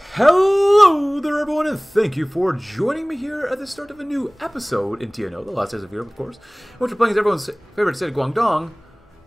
Hello there, everyone, and thank you for joining me here at the start of a new episode in TNO, the last days of Europe, of course, which we're playing is everyone's favorite city, Guangdong.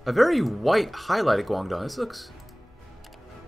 A very white highlighted Guangdong. This looks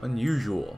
unusual.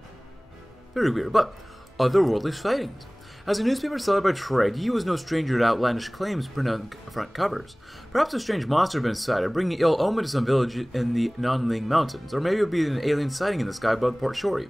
Very weird, but otherworldly sightings. As a newspaper seller by trade, he was no stranger to outlandish claims printed on front covers. Perhaps a strange monster had been sighted, bringing ill omen to some village in the Nanling Mountains, or maybe it would be an alien sighting in the sky above Port Shori.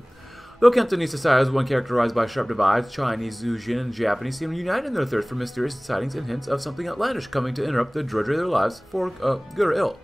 Though Cantonese society is one characterized by sharp divides, Chinese, Zhujian, and Japanese seem united in their thirst for mysterious sightings and hints of something outlandish coming to interrupt the drudgery of their lives for uh, good or ill.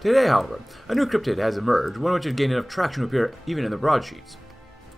Today, however, a new cryptid has emerged, one which had gained enough traction to appear even in the broadsheets.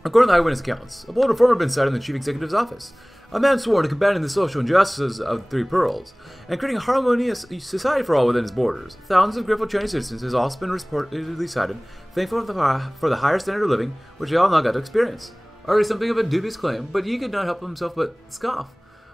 According to eyewitness accounts, a bold reformer had been sighted in the chief executive's office. A man sworn to combating the social injustices of the Three Pearls, and creating a harmonious society for all within its borders. Thousands of grateful Chinese citizens has also been reportedly cited, thankful for the, for the higher standard of living, which they all now got to experience. Already something of a dubious claim, but Yi could not help himself but scoff.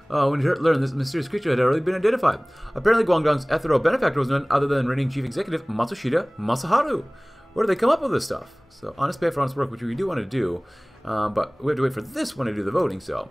Uh, when he learned this mysterious creature had already been identified. Apparently, Guangdong's ethereal benefactor was none other than reigning chief executive Matsushita Masaharu. Where did they come up with this stuff? So, honest pay for honest work, which we do want to do, uh, but we have to wait for this one to do the voting, so.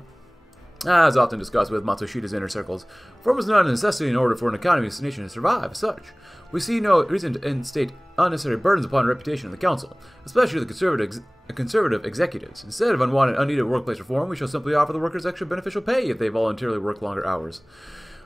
As often discussed with Matsushita's inner circles, reform is not a necessity in order for an economy nation to survive as such. We see no reason to instate unnecessary burdens upon the reputation of the council, especially the conservative, ex conservative executives. Instead of unwanted, unneeded workplace reform, we shall simply offer the workers extra beneficial pay if they voluntarily work longer hours.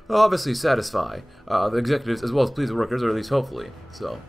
They'll obviously satisfy uh, the executives as well as please the workers, or at least hopefully. So,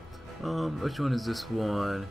um, which one is this one?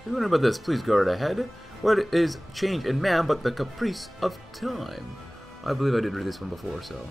If you wonder about this, please go right ahead. What is change in man but the caprice of time? I believe I did read this one before, so.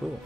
Cool.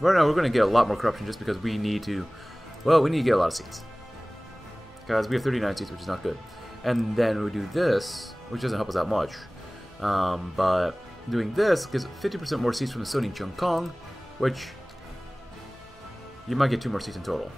Right now, we're going to get a lot more corruption just because we need to... Well, we need to get a lot of seats. Because we have 39 seats, which is not good. And then we do this, which doesn't help us that much. Um, but doing this gives 50% more seats from the Sony Chung Kong, which you might get two more seats in total.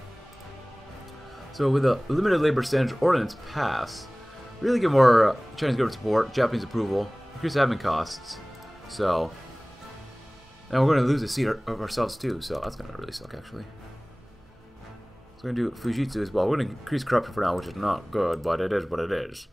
So with a limited labor standards ordinance pass, really get more uh, Chinese government support, Japanese approval, increase admin costs. So, and we're going to lose a seat of ourselves too, so that's going to really suck actually. So we're going to do Fujitsu as well. We're going to increase corruption for now, which is not good, but it is what it is.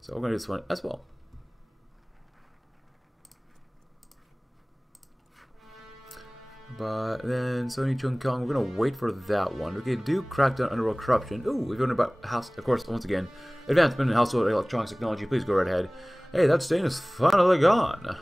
So we're going to do this one as well. But then Sony Chung Kong, we're gonna wait for that one. Can do Crackdown Underworld Corruption. Ooh, we've learned about house, of course, once again, advancement in household electronics technology. Please go right ahead. Hey, that stain is finally gone.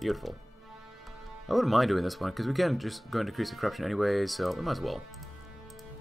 Beautiful. I wouldn't mind doing this one because we can just go and decrease the corruption anyway, so we might as well.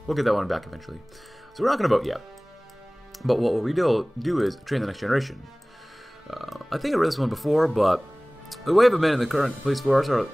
We'll get that one back eventually. So we're not gonna vote yet. But what we do do is train the next generation. Uh, I think I read this one before, but the wave of men in the current police force are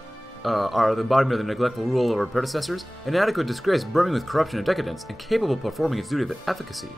uh, are the embodiment of the neglectful rule of our predecessors, inadequate disgrace brimming with corruption and decadence, incapable of performing its duty with efficacy.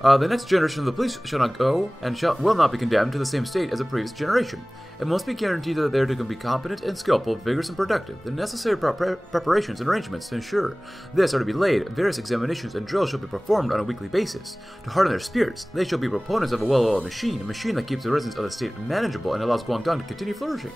Uh, the next generation of the police shall not go and shall, will not be condemned to the same state as the previous generation. It must be guaranteed that they are to be competent and skillful, vigorous and productive. The necessary pre preparations and arrangements to ensure this are to be laid. Various examinations and drills shall be performed on a weekly basis. To harden their spirits, they shall be proponents of a well-oiled machine, a machine that keeps the residents of the state manageable and allows Guangdong to continue flourishing.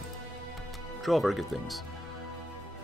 All very good things.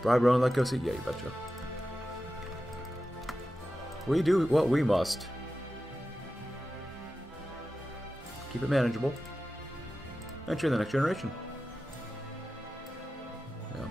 Bribe Rowan let go see? Yeah, you betcha. We do what we must. Keep it manageable. Train the next generation. Yeah.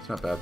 It's not bad.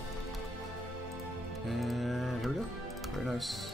And here we go. Very nice.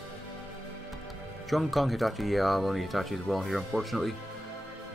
Chung Kong Hitachi. Yeah, we'll need Hitachi as well here, unfortunately.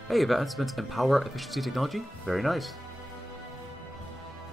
Hey, advancements in power efficiency technology. Very nice.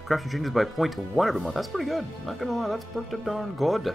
Corruption changes by 0.1 every month. That's pretty good. Not gonna lie, that's pretty darn good.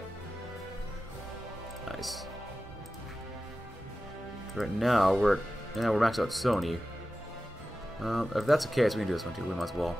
Nice. Right now, we're yeah, we're maxed out Sony. Um, if that's the case, we can do this one too. We might as well.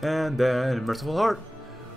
And then Merciful Heart.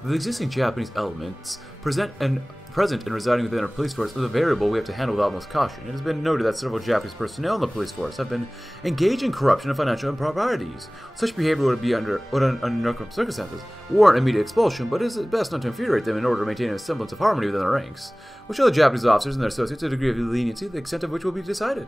The existing Japanese elements present and present and residing within our police force is a variable we have to handle with utmost caution. It has been noted that several Japanese personnel in the police force have been engaged in corruption and financial improprieties. Such behavior would be under, would under no circumstances warrant immediate expulsion, but it is best not to infuriate them in order to maintain a semblance of harmony within their ranks. We'll show the Japanese officers and their associates a degree of leniency, the extent of which will be decided.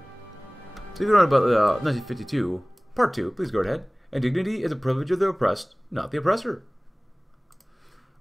So if you learn about uh, 1952, Part 2, please go ahead. And dignity is a privilege of the oppressed, not the oppressor.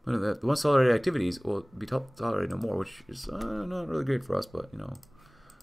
The, ones tolerated activities will be tolerated no more, which is uh, not really great for us, but, you know.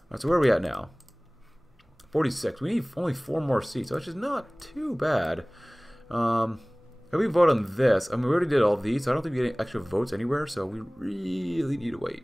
Alright, so where are we at now? 46. We need only four more seats, which is not too bad. Um, if we vote on this, I mean, we already did all these, so I don't think we get any extra votes anywhere, so we really need to wait.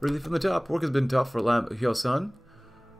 Really from the top. Work has been tough for Lam Hyo Sun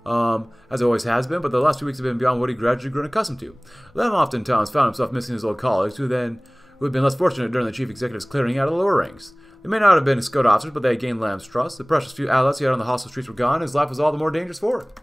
um, as it always has been, but the last few weeks have been beyond what he gradually grown accustomed to. Lam oftentimes found himself missing his old colleagues, who then who had been less fortunate during the chief executive's clearing out of the lower ranks. They may not have been Scout officers, but they had gained Lam's trust. The precious few allies he had on the hostile streets were gone, and his life was all the more dangerous for it.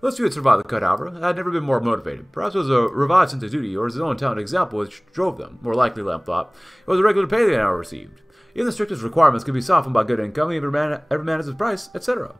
Those two had survived the cut, however, had never been more motivated. Perhaps it was a revived sense of duty, or his own talent example which drove them. More likely, Lamb thought, it was the regular pay they now received. Even the strictest requirements could be softened by good income, every man, every man has his price, etc.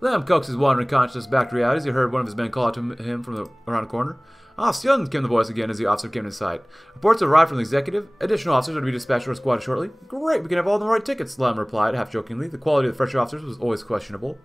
Lam coaxed his wandering consciousness back to reality as he heard one of his men call out to him from the, around a corner. Ah, Sion, came the voice again as the officer came in sight. Reports arrived from the executive. Additional officers are to be dispatched to our squad shortly. Great, we can have all the right tickets, Lam replied, half jokingly. The quality of the fresh officers was always questionable.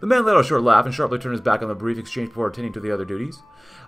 The man let out a short laugh and sharply turned his back on the brief exchange before attending to the other duties.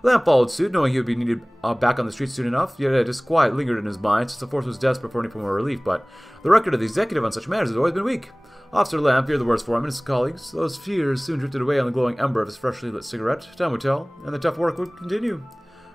Lam followed suit, knowing he would be needed uh, back on the street soon enough, yet a disquiet lingered in his mind, since the force was desperate for any form of relief, but the record of the executive on such matters has always been weak. Officer Lam feared the worst for him and his colleagues. Those fears soon drifted away on the glowing ember of his freshly lit cigarette. Time would tell, and the tough work would continue.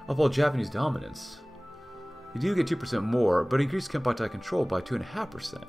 Of all Japanese dominance. You do get 2% more, but increased Kempeitai control by 2.5%.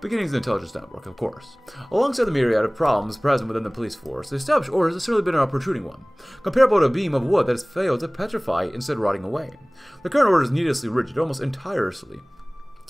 Beginnings of the intelligence network, of course. Alongside the myriad of problems present within the police force, the established order has certainly been a protruding one, comparable to a beam of wood that has failed to petrify instead rotting away. The current order is needlessly rigid, almost entirely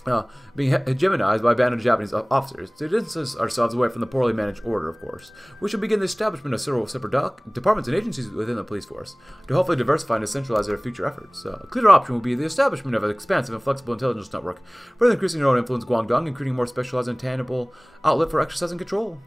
uh, being hegemonized by a band of Japanese officers to distance ourselves away from the poorly managed order, of course. We should begin the establishment of several separate departments and agencies within the police force to hopefully diversify and decentralize their future efforts. Uh, a clearer option would be the establishment of an expansive and flexible intelligence network, further increasing our own influence in Guangdong and creating a more specialized and tangible outlet for exercising control.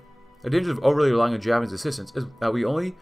A danger of overly relying on Japanese assistance is that we only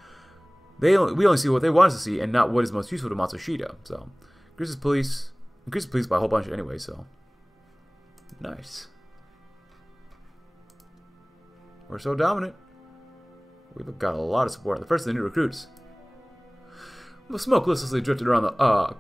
they only, we only see what they want us to see and not what is most useful to Matsushita. So, increases police increases police by a whole bunch anyway. So. Nice. We're so dominant. We've got a lot of support. The first of the new recruits. The smoke listlessly drifted around the uh,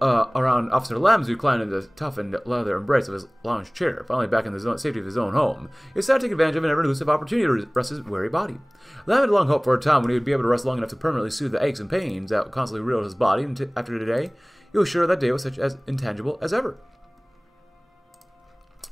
uh, around Officer Lam's who climbed into the toughened leather embrace of his lounge chair, finally back in the zone, safety of his own home. He decided to take advantage of an ever-elusive opportunity to rest his weary body. Lamb had long hoped for a time when he would be able to rest long enough to permanently soothe the aches and pains that constantly reeled his body, and after today, he was sure that day was such as intangible as ever.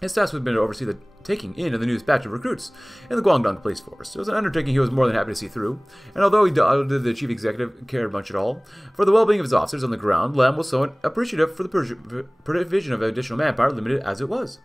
His task would been to oversee the taking in of the newest batch of recruits in the Guangdong Police Force. It was an undertaking he was more than happy to see through, and although he doubted the chief executive cared much at all for the well-being of his officers on the ground, Lam was somewhat appreciative for the provision of additional manpower, limited as it was.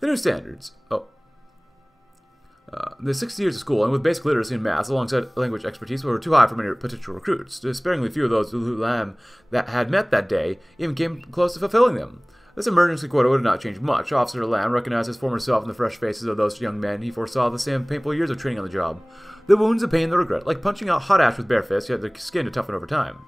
The new standards. Oh. Uh, the 60 years of school, and with basic literacy and math alongside language expertise, were too high for many potential recruits. Despairingly few of those who Lam that had met that day even came close to fulfilling them. This emergency quota would not change much. Officer Lam recognized his former self in the fresh faces of those young men. He foresaw the same painful years of training on the job. The wounds, the pain, the regret, like punching out hot ash with bare fists, yet the skin to toughen over time.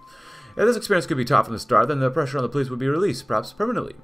If this experience could be taught from the start, then the pressure on the police would be released, perhaps permanently.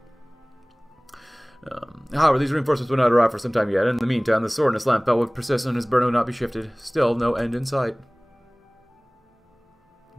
Um, however, these reinforcements would not arrive for some time yet. In the meantime, the soreness Lam felt would persist and his burden would not be shifted. Still, no end in sight.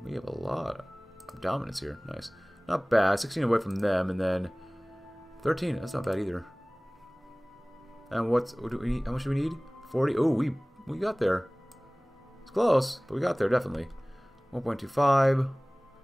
We have a lot of dominance here. Nice. Not bad. 16 away from them, and then 13, that's not bad either. And what's, what do we need? How much do we need? 40, oh, we, we got there. It's close, but we got there, definitely. 1.25,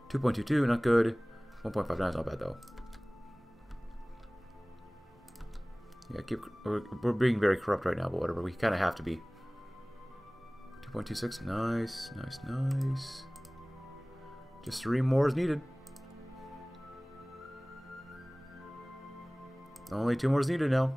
2.22, not good. 1.59 is not bad, though. Yeah, keep, we're, we're being very corrupt right now, but whatever, we kind of have to be. 2.26, nice, nice, nice. Just three more is needed. Only two more is needed now.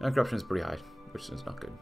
Corruption is pretty high, which is not good.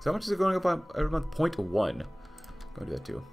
So how much is it going up by every month? Point one. Go do that too.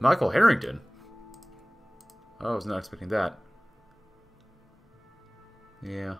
Michael Harrington. Oh, I was not expecting that. Yeah.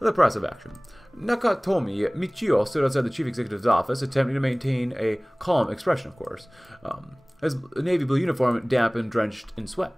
The price of action. Nakatomi Michio stood outside the chief executive's office, attempting to maintain a calm expression, of course. Um, his navy blue uniform damp and drenched in sweat.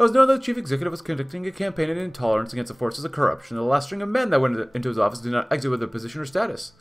It was known that the chief executive was conducting a campaign of intolerance against the forces of corruption, the last string of men that went into his office did not exit with their position or status.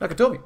Nakatomi.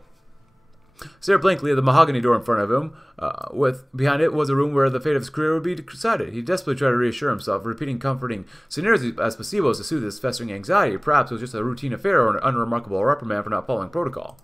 Stared blankly at the mahogany door in front of him. Uh, with behind it was a room where the fate of his career would be decided. He desperately tried to reassure himself, repeating comforting scenarios as placebos to soothe his festering anxiety. Perhaps it was just a routine affair or an unremarkable reprimand for not following protocol.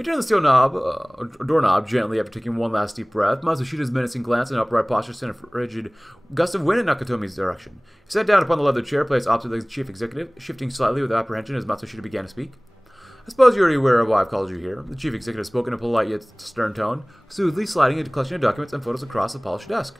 He turned the steel knob, uh, doorknob gently after taking one last deep breath. Matsushita's menacing glance and upright posture sent a frigid gust of wind in Nakatomi's direction. He sat down upon the leather chair placed opposite the chief executive, shifting slightly with apprehension as Matsushita began to speak. I suppose you're already aware of why I've called you here. The chief executive spoke in a polite yet stern tone, smoothly sliding a collection of documents and photos across the polished desk.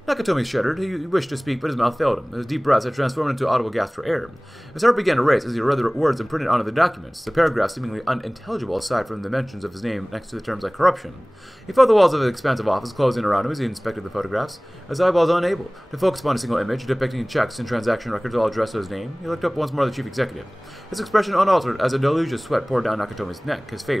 Nakatomi shuddered. He wished to speak, but his mouth failed him. His deep breaths had transformed into audible gasps for air. His heart began to race as he read the words imprinted onto the documents, the paragraphs seemingly unintelligible aside from the mentions of his name next to the terms like corruption. He felt the walls of his expansive office closing around him as he inspected the photographs. His eyeballs unable to focus upon a single image, depicting checks and transaction records all addressed to his name, he looked up once more at the chief executive. His expression unaltered as a deluge of sweat poured down Nakatomi's neck. His fate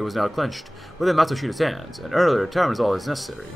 was now clenched within Matsushita's hands, and earlier time all as necessary.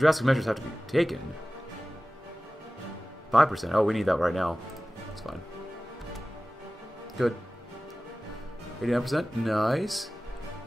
Drastic measures have to be taken. 5%. Oh, we need that right now. That's fine. Good. 89%. Nice.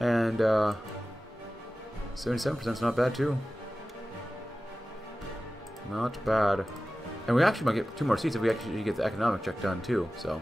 And, uh... 77% is not bad, too. Not bad. And we actually might get two more seats if we actually get the economic check done, too. So,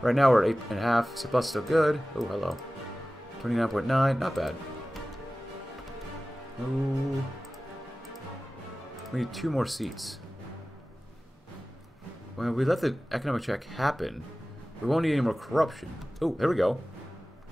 right now we're at 8.5. Surplus still good. Oh, hello. 29.9. Not bad. Ooh. We need two more seats. When we let the economic check happen, we won't need any more corruption. Oh, there we go.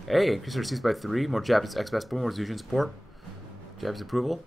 Hey, increase our seats by three. More Japanese expats more Zushin support. Japanese approval.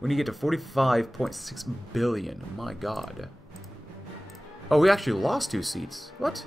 We need to get to 45.6 billion. My god. Oh, we actually lost two seats. What?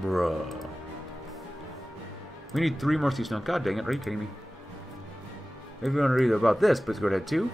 Bruh. We need three more seats now. God dang it, are you kidding me? Maybe we want to read about this, but let's go ahead too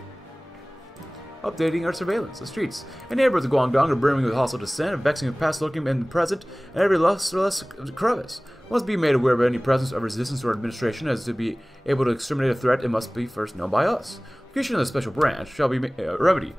updating our surveillance. The streets and neighborhoods of Guangdong are brimming with hostile dissent and vexing with past looking in the present and every less or less crevice. Must be made aware of any presence of resistance or administration as to be able to exterminate a threat it must be first known by us. The creation of the special branch shall be a uh, remedy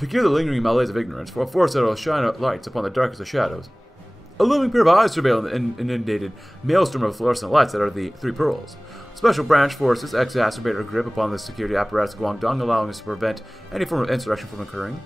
to cure the lingering malaise of ignorance, for a force that will shine lights upon the darkest of shadows. A looming pair of eyes surveil the inundated maelstrom of fluorescent lights that are the Three Pearls. Special branch forces exacerbate our grip upon the security apparatus of Guangdong, allowing us to prevent any form of insurrection from occurring.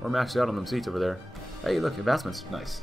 We're maxed out on them seats over there. Hey, look, advancements. Nice.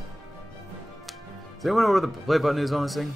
Does anyone know where the play button is on this thing?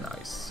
Nice.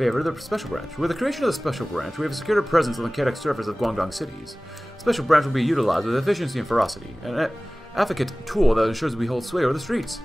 Favor the Special Branch. With the creation of the Special Branch, we have secured a presence on the chaotic surface of Guangdong cities. Special Branch will be utilized with efficiency and ferocity, an efficient tool that ensures we hold sway over the streets.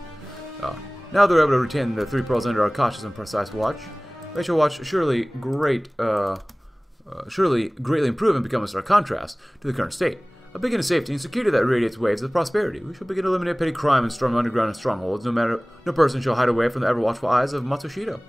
Uh, now that we're able to retain the three pearls under our cautious and precise watch, they shall watch surely great, uh, uh, surely greatly improve and become a stark contrast to the current state. A beacon of safety and security that radiates waves of prosperity. We shall begin to eliminate petty crime and storm underground strongholds. No matter, no person shall hide away from the ever watchful eyes of Matsushita.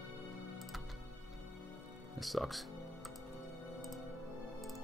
This sucks.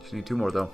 Just need two more, though.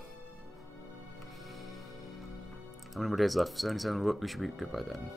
How many more days left? 77. We should be good by then.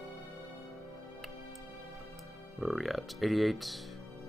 Where are we at? 88,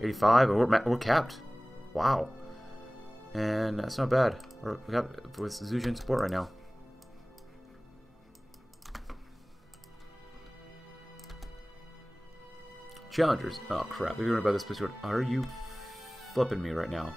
85? We're, we're capped. Wow. And that's not bad. We're capped with Zushin support right now. Challengers. Oh crap. If you're about this place, are you flipping me right now.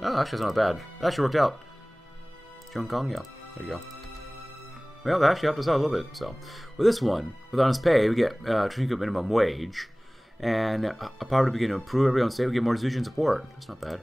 Oh, actually, it's not bad. It actually worked out. Kong, yeah. There you go. Well, that actually helped us out a little bit. So, with this one, with honest pay, we get uh, minimum wage, and a power to begin to improve everyone's state. We get more Zushin support. That's not bad.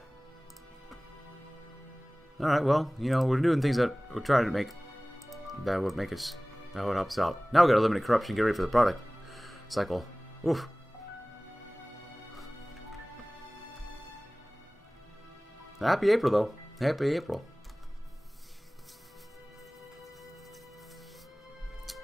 All right, well, you know, we're doing things that we're trying to make that would make us that would help us out. Now we got to eliminate corruption, get ready for the product cycle. Oof. Happy April, though. Happy April.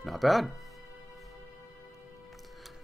Not bad.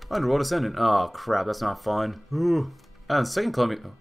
Underworld Ascendant. Oh, crap. That's not fun. Ooh. And second Colombian... Oh.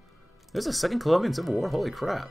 There's a second Colombian Civil War? Holy crap.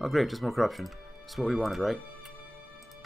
Oh, great. Just more corruption. That's what we wanted, right?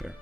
Here.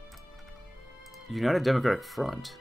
United Democratic Front.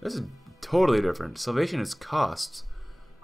This is totally different. Salvation is costs.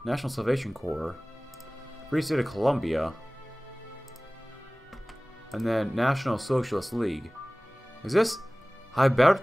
National Salvation Corps. Free State of Colombia. And then National Socialist League. Is this Hybert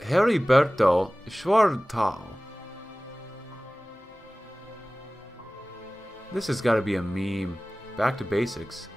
Heriberto Schwartau? This has got to be a meme. Back to basics.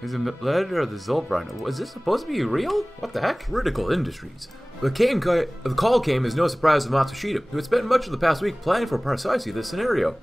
He's the letter of the Zolbrine. Was this supposed to be real? What the heck? Critical Industries. The, came, the call came as no surprise to Matsushita, who had spent much of the past week planning for precisely this scenario.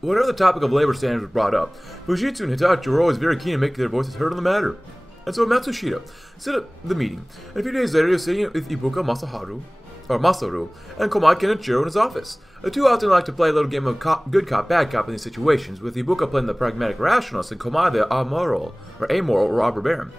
Whenever the topic of labor standards was brought up, Fujitsu and Hitachi were always very keen to make their voices heard on the matter. And so Matsushita set up the meeting, and a few days later he was sitting with Ibuka Masaharu, or Masaru, and Komai Kenichiro in his office. The two often like to play a little game of cop, good cop, bad cop in these situations, with Ibuka playing the pragmatic rationalist and Komai the amoral, or amoral robber baron.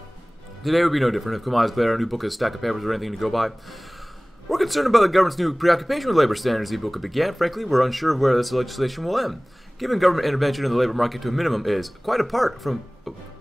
Today would be no different if Komai's glare book Ibuka's stack of papers or anything to go by. We're concerned about the government's new preoccupation with labor standards, Ibuka began. Frankly, we're unsure of where this legislation will end. Giving government intervention in the labor market to a minimum is, quite apart from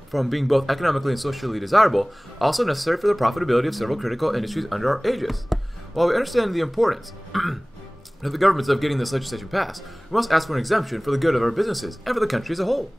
from being both economically and socially desirable, also necessary for the profitability of several critical industries under our aegis. While we understand the importance of the governments of getting this legislation passed, we must ask for an exemption for the good of our businesses and for the country as a whole.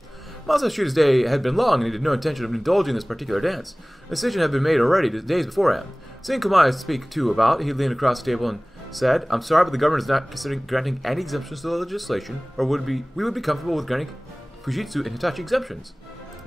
Matsushita's day had been long and he had no intention of indulging in this particular dance. A decision had been made already days beforehand. Seeing Komai speak too about, he leaned across the table and said, I'm sorry, but the government is not considering granting any exemptions to the legislation, or would be we would be comfortable with granting Fujitsu and Hitachi exemptions.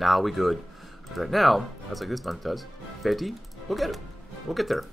Now we good. right now, that's like this month does, 50, we'll get it. We'll get there.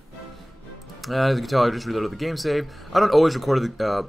And as you can tell, I just reloaded the game save. I don't always record the, uh,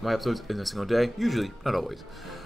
my episodes in a single day. Usually, not always.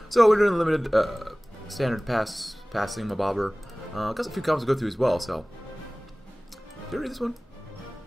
So we're doing limited uh, standard pass passing mabobber. Uh, got a few comments to go through as well, so. Did I read this one?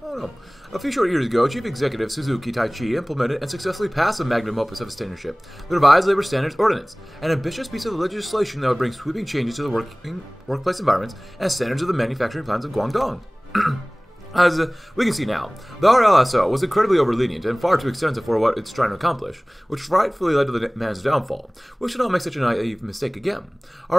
Oh no. A few short years ago, Chief Executive Suzuki Taichi implemented and successfully passed the magnum opus of his tenureship, the Revised Labor Standards Ordinance, an ambitious piece of legislation that would bring sweeping changes to the working, workplace environments and standards of the manufacturing plants of Guangdong. As we can see now, the RLSO was incredibly overlenient and far too extensive for what it's trying to accomplish, which rightfully led to the man's downfall. We should not make such a naive mistake again. Our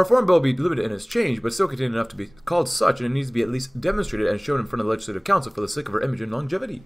reform bill will be limited in its change, but still contained enough to be called such, and it needs to be at least demonstrated and shown in front of the Legislative Council for the sake of our image and longevity.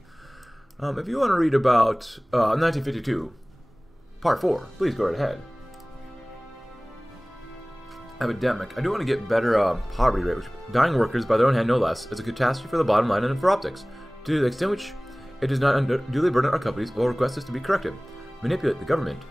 Um, if you want to read about uh, 1952, Part 4, please go right ahead epidemic. I do want to get better uh, poverty rate, which dying workers by their own hand no less is a catastrophe for the bottom line and for optics. To the extent which it does not unduly burden our companies, we'll request this to be corrected. Manipulate the government.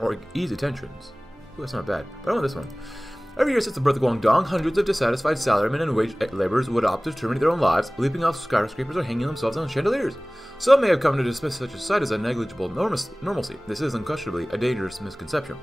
Or ease attentions. Ooh, that's not bad. But I want this one. Every year since the birth of Guangdong, hundreds of dissatisfied salarymen and wage eh, laborers would opt to terminate their own lives, leaping off skyscrapers or hanging themselves on chandeliers. Some may have come to dismiss such a sight as a negligible normalcy. This is unquestionably a dangerous misconception.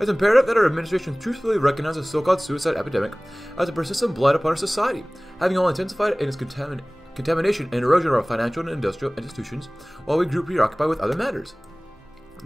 It's imperative that our administration truthfully recognize the so-called suicide epidemic as a persistent blight upon our society, having all intensified in its contamin contamination and erosion of our financial and industrial institutions, while we grew preoccupied with other matters.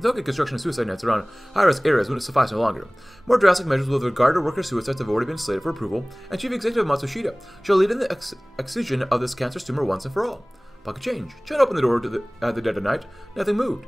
Don't construction of suicide nets around high-risk areas wouldn't suffice no longer. More drastic measures with regard to worker suicides have already been slated for approval, and Chief Executive Matsushita shall lead in the ex excision of this cancerous tumor once and for all. Pocket change. Chen opened the door the, at the dead of night. Nothing moved.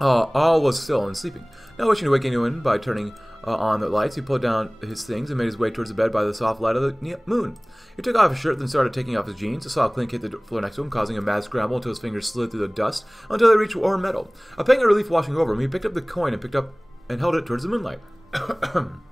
Uh, all was still and sleeping. Not wishing to wake anyone by turning uh, on the lights, he pulled down his things and made his way towards the bed by the soft light of the moon. He took off his shirt, then started taking off his jeans. A soft clink hit the floor next to him, causing a mad scramble until his fingers slid through the dust until they reached warm metal. A pang of relief washing over him, he picked up the coin and picked up and held it towards the moonlight.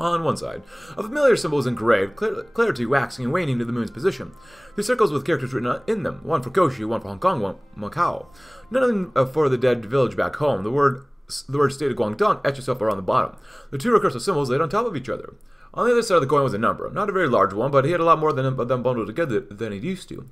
on one side. A familiar symbol is engraved, clar clarity waxing and waning to the moon's position. Two circles with characters written in them, one for Koshi, one for Hong Kong, one Macau. None of them for the dead village back home. The word the word state of Guangdong etched itself around the bottom. The two recursive symbols laid on top of each other. On the other side of the coin was a number, not a very large one, but he had a lot more than them bundled together than he'd used to.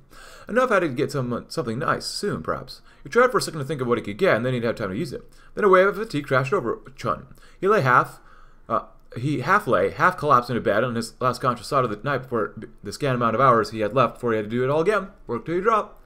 Enough had he to get some something nice soon, perhaps. He tried for a second to think of what he could get, and then he'd have time to use it. Then a wave of fatigue crashed over Chun. He lay half, uh, he half lay, half collapsed into bed on his last conscious thought of the night before the scant amount of hours he had left before he had to do it all again. Work till you drop.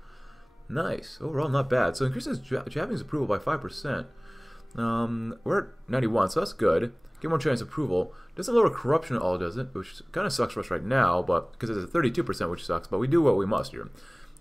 Nice. Overall, not bad. So increases Japanese approval by 5%. Um, we're at 91, so that's good. Get more Chinese approval. Doesn't lower corruption at all, does it? Which kind of sucks for us right now, but because it's at 32%, which sucks. But we do what we must here.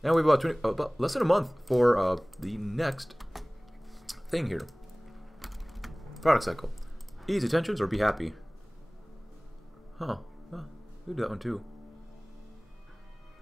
And we have about, 20, about less than a month for uh, the next thing here. Product cycle. Ease attentions or be happy. Huh. Oh, we do that one too.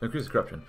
increases corruption.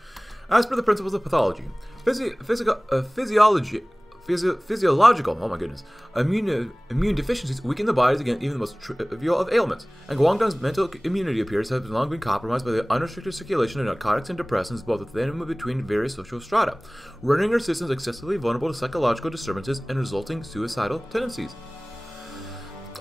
As per the principles of pathology, physi physical, uh, physiology, physio physiological, oh my goodness, immune, immune deficiencies weaken the bodies against even the most trivial of ailments, and Guangdong's mental immunity appears to have long been compromised by the unrestricted circulation of narcotics and depressants both within and between various social strata, rendering her systems excessively vulnerable to psychological disturbances and resulting suicidal tendencies.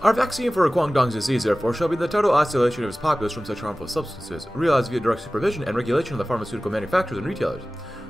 Our vaccine for Guangdong's disease, therefore, shall be the total isolation of its populace from such harmful substances, realized via direct supervision and regulation of the pharmaceutical manufacturers and retailers.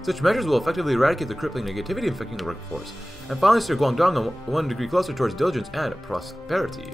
Such measures will effectively eradicate the crippling negativity infecting the workforce, and finally steer Guangdong one degree closer towards diligence and prosperity.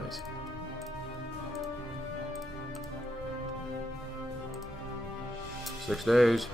Nice. Six days.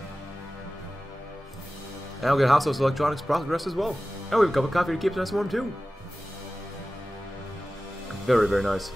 And we'll get household electronics progress as well. And we have a cup of coffee to keep us warm too. Very, very nice.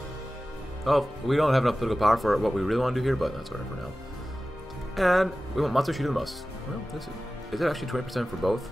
Oh, we don't have enough political power for what we really want to do here, but that's alright for now. And we want Matsushita the most. Well, this is, is it actually 20% for both?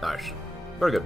Nice. Very good.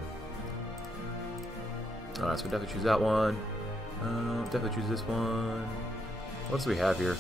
Alright, so we definitely choose that one. Uh, definitely choose this one. What else do we have here?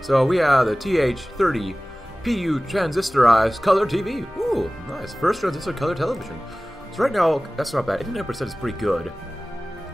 So we have the TH30 PU transistorized color TV. Ooh, nice. First transistor color television. So right now, that's not bad. 89% is pretty good.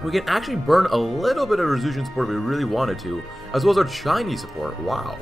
We can actually burn a little bit of our support if we really wanted to, as well as our Chinese support. Wow.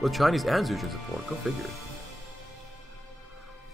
With Chinese and Zhujian support. Go figure.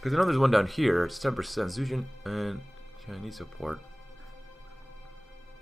Because I know there's one down here. It's 10% Zhujian and Chinese support.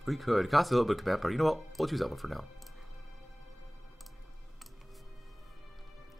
We could. It costs a little bit of command power. You know what? We'll choose that one for now.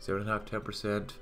7.5%, 10%.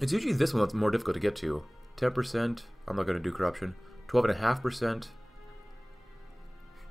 It's usually this one that's more difficult to get to. 10%. I'm not going to do corruption. 12.5%.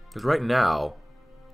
Because right now,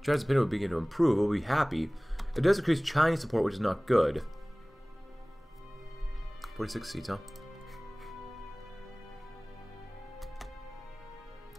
China's opinion will begin to improve. We'll be happy. It does increase Chinese support, which is not good. 46 seats, huh?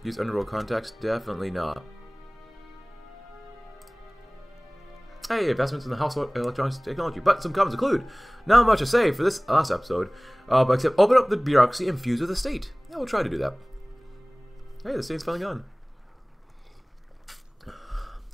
Use underworld contacts? Definitely not. Hey, investments in the household electronics technology. But some comments include, not much to say for this last episode, uh, but except open up the bureaucracy and fuse with the state. Yeah, we'll try to do that. Hey, the state's finally gone.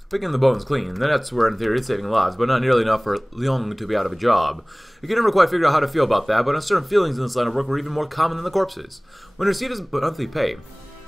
Picking the bones clean, that's where in theory it's saving lives, but not nearly enough for Liang to be out of a job. You can never quite figure out how to feel about that, but uncertain feelings in this line of work were even more common than the corpses. When received as monthly pay,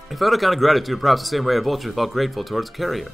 he felt a kind of gratitude, perhaps the same way a vulture felt grateful towards carrion.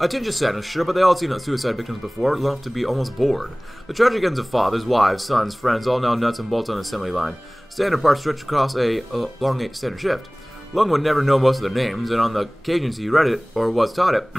A tinge of sadness, sure, but they all seen suicide victims before, enough to be almost bored. The tragic ends of fathers, wives, sons, friends, all now nuts and bolts on the assembly line. Standard parts stretched across a, uh, a long standard shift. Lung would never know most of their names, and on the occasions he read it or was taught it,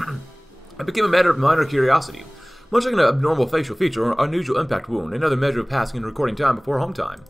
It became a matter of minor curiosity, much like an abnormal facial feature or unusual impact wound, another measure of passing and recording time before home time.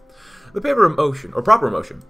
The paper emotion, or proper emotion,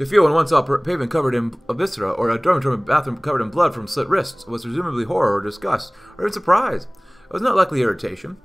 to feel when one saw pavement covered in a viscera or a dormitory bathroom covered in blood from slit wrists was presumably horror or disgust, or even surprise. It was not likely irritation.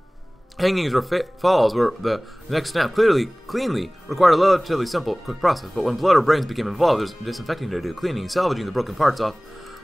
Hangings or falls were the next snap clearly, cleanly required a relatively simple, quick process, but when blood or brains became involved, there's disinfecting to do, cleaning, salvaging the broken parts off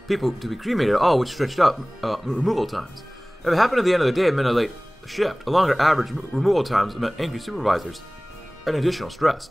people to be cremated, all which stretched out uh, removal times. If it happened at the end of the day, it meant a late shift. A longer average removal times meant angry supervisors and additional stress.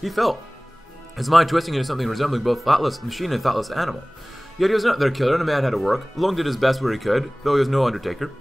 He felt his mind twisting into something resembling both thoughtless machine and thoughtless animal. Yet he was not their killer, and a man had to work. Long did his best where he could, though he was no undertaker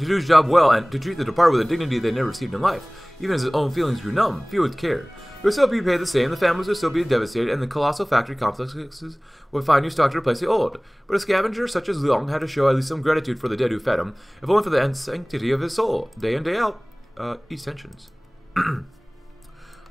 to do his job well and to treat the departed with a dignity they never received in life. Even as his own feelings grew numb, few would care. He would still be paid the same, the families would still be devastated, and the colossal factory complexes would find new stock to replace the old. But a scavenger such as Liang had to show at least some gratitude for the dead who fed him, if only for the sanctity of his soul, day in day out. Uh, East tensions.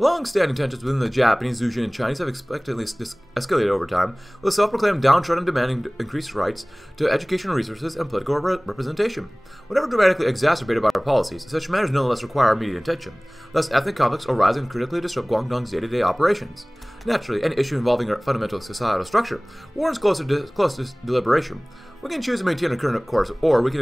Long-standing tensions within the Japanese, Zhujian, and Chinese have expectantly escalated over time, with the self-proclaimed downtrodden demanding increased rights to educational resources and political re representation. Whenever dramatically exacerbated by our policies, such matters nonetheless require immediate attention, lest ethnic conflicts arise and critically disrupt Guangdong's day-to-day -day operations. Naturally, any issue involving our fundamental societal structure warrants closer to, close deliberation. We can choose to maintain our current course, or we can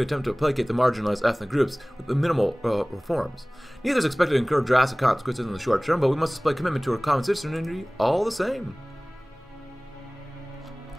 attempt to placate the marginalized ethnic groups with minimal uh, reforms. Neither is expected to incur drastic consequences in the short term, but we must display commitment to our common citizenry all the same.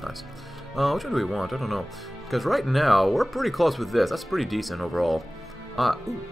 Nice. Uh, which one do we want? I don't know. Because right now, we're pretty close with this. That's pretty decent overall. Uh, ooh.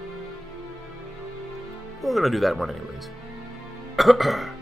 We're going to do that one anyways.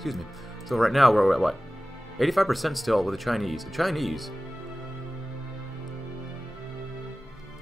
Excuse me. So right now, we're at what? 85% still with the Chinese. The Chinese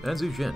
And Zujin.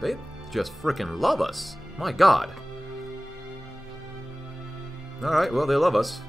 They just freaking love us. My god. Alright, well, they love us.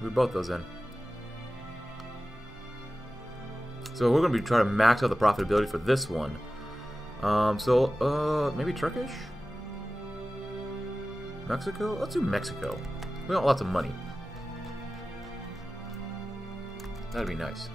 We both those in. So we're going to be trying to max out the profitability for this one. Um, so, uh, maybe Turkish? Mexico? Let's do Mexico. We want lots of money. That'd be nice.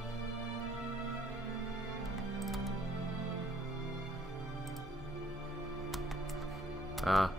Ah.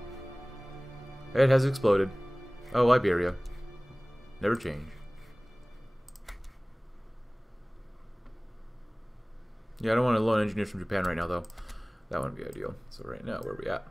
It has exploded. Oh, Liberia. Never change. Yeah, I don't want to loan engineers from Japan right now, though. That wouldn't be ideal. So right now, where are we at?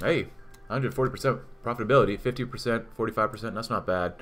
Hey, 140% profitability, 50%, 45%. That's not bad.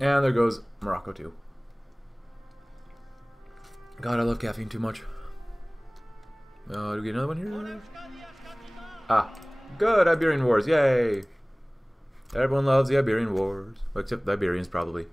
And there goes Morocco, too. God, I love caffeine too much. Uh, do we get another one here? Ah, good, Iberian Wars, yay! Everyone loves the Iberian Wars, except the Iberians, probably.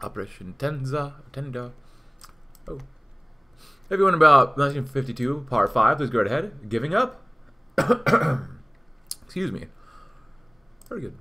Operation Tenza, Tenda. Oh. Everyone about 1952, Part 5, please go ahead. Giving up? Excuse me. Very good.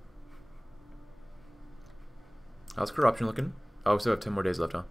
How's corruption looking? Oh, we still have 10 more days left, huh?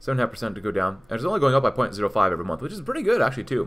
7.5% to go down. And it's only going up by 0.05 every month, which is pretty good, actually, too.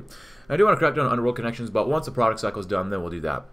And I do want to crack down on underworld connections, but once the product cycle is done, then we'll do that.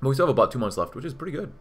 But we still have about two months left, which is pretty good.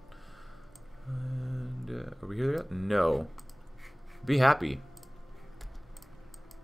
And, uh, are we here yet? No. Be happy.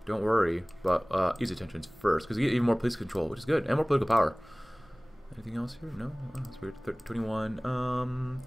Don't worry, but uh, ease attentions first, because you get even more police control, which is good, and more political power. Anything else here? No? Oh, that's weird. 21. Um,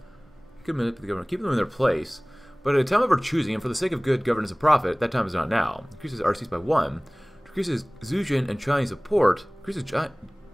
good manipulate the government. Keep them in their place. But at a time of our choosing, and for the sake of good governance and profit, that time is not now. Increases RCs by 1. Decreases Zujin and Chinese support. Increases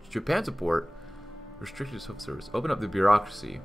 Japan support. Restricted civil service. Open up the bureaucracy.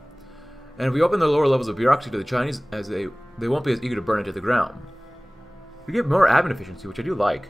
And if we open the lower levels of bureaucracy to the Chinese, as they they won't be as eager to burn it to the ground. We get more admin efficiency, which I do like.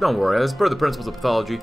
Don't worry, as per the principles of pathology,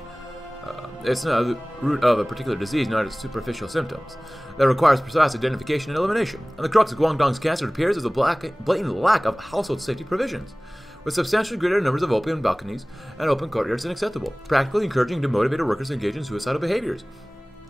uh, it's not the root of a particular disease, not its superficial symptoms. That requires precise identification and elimination. And the crux of Guangdong's cancer, appears, is a black, blatant lack of household safety provisions. With substantially greater numbers of open balconies and open courtyards than acceptable, practically encouraging demotivated workers to engage in suicidal behaviors.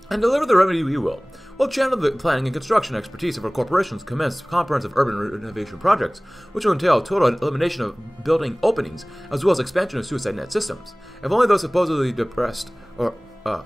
And deliver the remedy we will. We'll channel the planning and construction expertise of our corporations to commence comprehensive urban renovation projects, which will entail total elimination of building openings, as well as expansion of suicide net systems. If only those supposedly depressed or uh,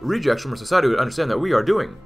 rejects from our society would understand that we are doing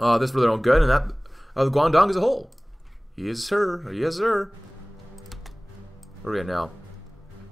uh, this for their own good and that of Guangdong as a whole. Yes, sir. Yes, sir. Where are we at now?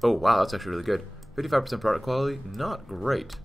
Oh, wow, that's actually really good. 55% product quality, not great.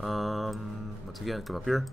Um, once again, come up here.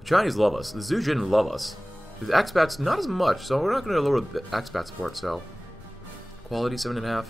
The Chinese love us. The Zujin love us. The expats, not as much, so we're not going to lower the expat support, so. Quality, 7.5,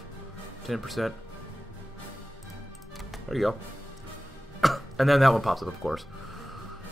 10%. There you go. and then that one pops up, of course.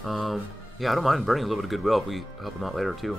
Um, yeah, I don't mind burning a little bit of goodwill if we help them out later, too.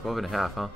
12 and a half, huh?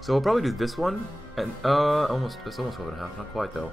So we'll probably do this one, and, uh, almost, it's almost 12 and a half, not quite, though.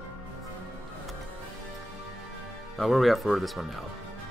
Uh, where are we at for this one now?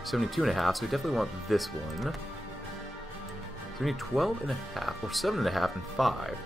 72 and a half, so we definitely want this one. So we need 12 and a half, or 7 and a half and 5.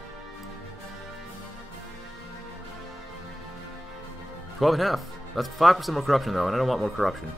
12 and a half. That's 5% more corruption, though, and I don't want more corruption.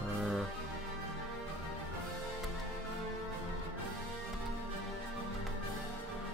Uh,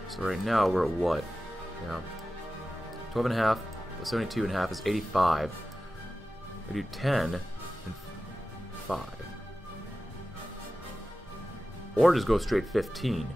so right now, we're at what? Yeah. 12 and a half, 72 and a half is 85. Do 10 and 5. Or just go straight 15.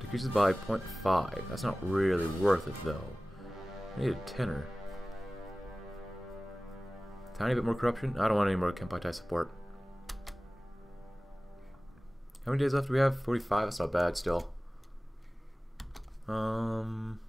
Decreases by 0.5. That's not really worth it, though. I need a tenner. Tiny bit more corruption? I don't want any more Kempeitai support. How many days left do we have? 45? That's not bad still. Um...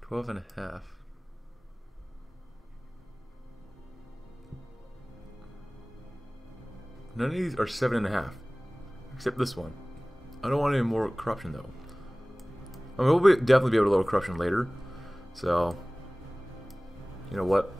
12 and a half. None of these are seven and a half. Except this one. I don't want any more corruption though. I mean, we'll be, definitely be able to lower corruption later. So, You know what?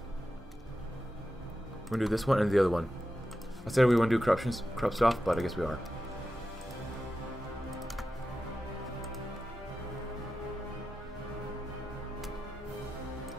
We're gonna do this one and the other one. I said we to do corruption, corrupt stuff, but I guess we are.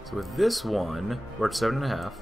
So with this one, we're at seven and a half.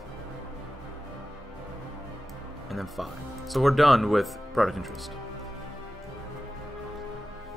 And then five. So we're done with product interest.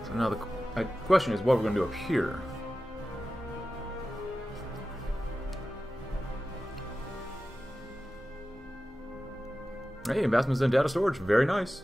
So now the question is what we're going to do up here. Hey, investments in data storage. Very nice.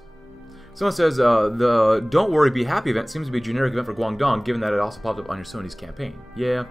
Someone says, uh, the Don't Worry, Be Happy event seems to be a generic event for Guangdong, given that it also popped up on your Sony's campaign. Yeah.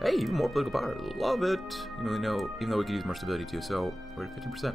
Hey, even more political power. Love it. Even though, even though we could use more stability too. So, we're at 15%.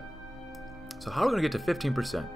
So how are we going to get to 15%?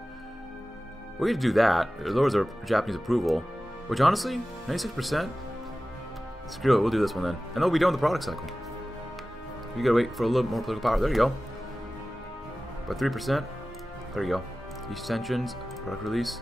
We're going to do that. It lowers our Japanese approval. Which, honestly, 96%? Screw it, we'll do this one then. And then we'll be done with the product cycle. You gotta wait for a little more political power. There you go. But 3%. There you go. Extensions, product release.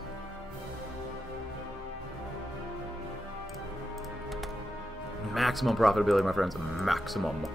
Maximum profitability, my friends. Maximum.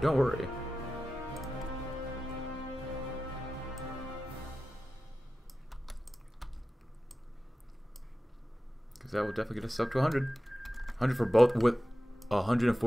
Don't worry. Because that will definitely get us up to 100. 100 for both with 143%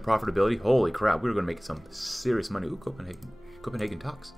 profitability. Holy crap, we are going to make some serious money. Ooh, Copenhagen. Copenhagen talks.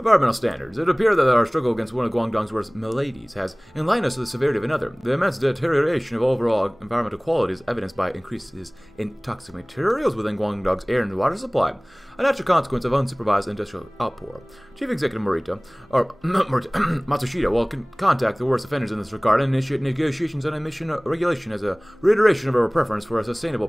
Environmental standards. It appears that our struggle against one of Guangdong's worst maladies has enlightened us to the severity of another. The immense deterioration of overall environmental quality is evidenced by increases in toxic materials within Guangdong's air and water supply, a natural consequence of unsupervised industrial outpour. Chief Executive Morita, or Matsushita, will con contact the worst offenders in this regard and initiate negotiations on emission regulation as a reiteration of our preference for a sustainable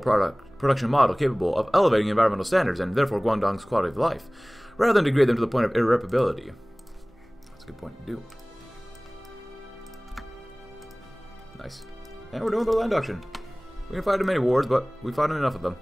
product production model capable of elevating environmental standards and therefore Guangdong's quality of life rather than degrade them to the point of irreparability. That's a good point to do. Nice. And we're doing the land auction. We didn't fight in many wars, but we fought enough of them.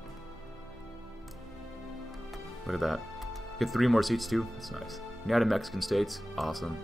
Look at that. Get three more seats too. That's nice. United Mexican States. Awesome.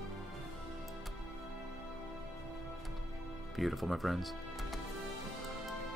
Beautiful, my friends.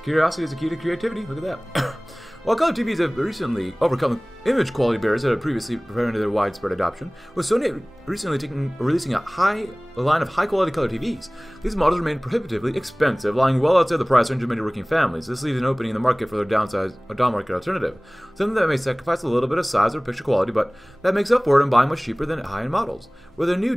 Curiosity is the key to creativity. Look at that. While color TVs have recently overcome image quality barriers that had previously prevented their widespread adoption, with Sony recently taking, releasing a high a line of high-quality color TVs. These models remain prohibitively expensive, lying well outside the price range of many working families. This leaves an opening in the market for their downsized a down-market alternative. Something that may sacrifice a little bit of size or picture quality, but that makes up for it in buying much cheaper than high-end models. With their new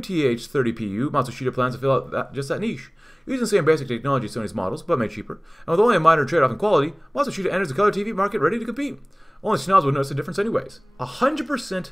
TH30PU, Matsushita plans to fill out that, just that niche. Using the same basic technology as Sony's models, but made cheaper, and with only a minor trade-off in quality, Matsushita enters the color TV market ready to compete. Only snobs would notice the difference anyways. 100%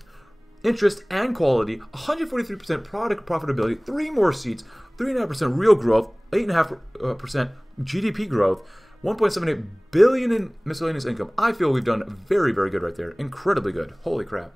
interest and quality, 143% product profitability, 3 more seats, 3.5% real growth, 8.5% uh, GDP growth, 1.78 billion in miscellaneous income. I feel we've done very, very good right there. Incredibly good. Holy crap.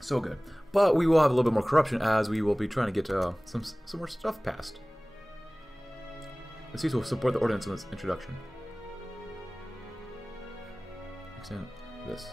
So good. But we will have a little bit more corruption as we will be trying to get uh, some some more stuff passed. Let's see will support the ordinance in this introduction. Extend this.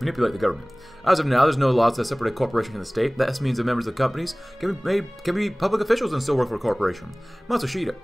Manipulate the government. As of now, there's no laws that separate a corporation from the state. That means that members of companies can be can be public officials and still work for a corporation. Matsushita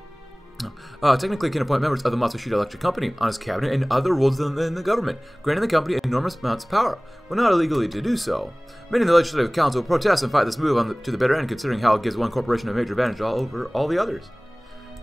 uh, technically can appoint members of the Matsushita Electric Company on his cabinet and other roles than the government, granting the company enormous amounts of power, but not illegally to do so. Many in the Legislative Council protest and fight this move the, to the better end, considering how it gives one corporation a major advantage all over all the others.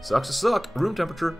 Sucks to suck. Room temperature.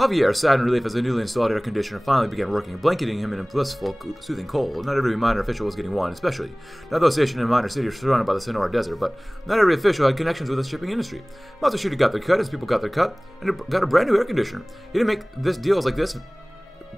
Javier sighed in relief as the newly installed air conditioner finally began working, blanketing him in a blissful, soothing cold. Not every minor official was getting one, especially not those stationed in minor city surrounded by the Sonora Desert, but not every official had connections with the shipping industry. Matsushita got their cut, his people got their cut, and got a brand new air conditioner. He didn't make this deals like this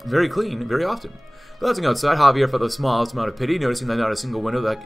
very clean very often. Glancing outside, Javier felt the smallest amount of pity, noticing that not a single window that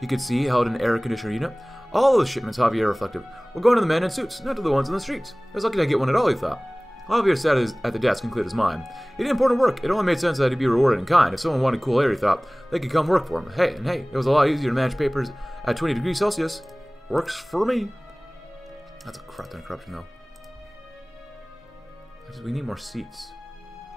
he could see held an air conditioner unit. All of the shipments, Javier reflected, were going to the men in suits, not to the ones in the streets. I was lucky to get one at all, he thought. Javier sat at the desk and cleared his mind. He did important work. It only made sense that he'd be rewarded in kind. If someone wanted cool air, he thought, they could come work for him. Hey, and hey, it was a lot easier to manage papers at 20 degrees Celsius. Works for me. That's a crap ton of corruption, though. We need more seats.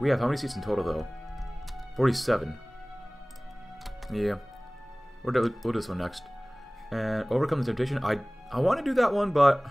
We have how many seats in total, though? 47. Yeah. We'll do, we'll do this one next. And Overcome the Temptation. I, I want to do that one, but...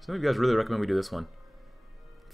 Some of you guys really recommend we do this one.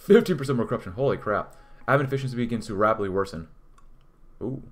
15% more corruption. Holy crap. Admin efficiency begins to rapidly worsen. Ooh.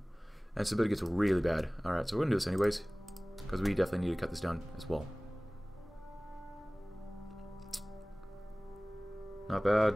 And stability gets really bad. Alright, so we're going to do this anyways. Because we definitely need to cut this down as well. Not bad.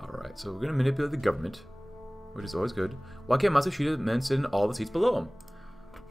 Alright, so we're going to manipulate the government, which is always good. Why can't Matsushita men sit in all the seats below him?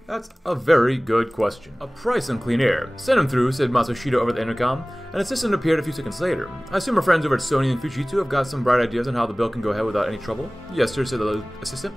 That's a very good question. A price on clean air. Send him through, said Matsushita over the intercom. An assistant appeared a few seconds later. I assume our friends over at Sony and Fujitsu have got some bright ideas on how the bill can go ahead without any trouble. Yes, sir, said the assistant.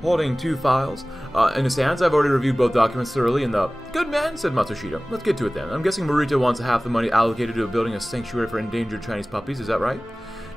Holding two files uh, in his hands, I've already reviewed both documents thoroughly, and the good man said Matsushita. Let's get to it then. I'm guessing Morita wants half the money allocated to building a sanctuary for endangered Chinese puppies. Is that right?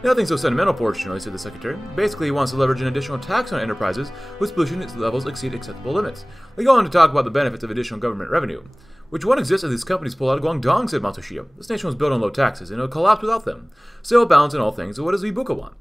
Nothing so sentimental, fortunately, said the secretary. Basically, he wants to leverage an additional tax on enterprises whose pollution levels exceed acceptable limits. They go on to talk about the benefits of additional government revenue. Which one exists if these companies pull out of Guangdong, said Matsushita. This nation was built on low taxes, and it'll collapse without them. Still, balance in all things, so what does Ibuka want?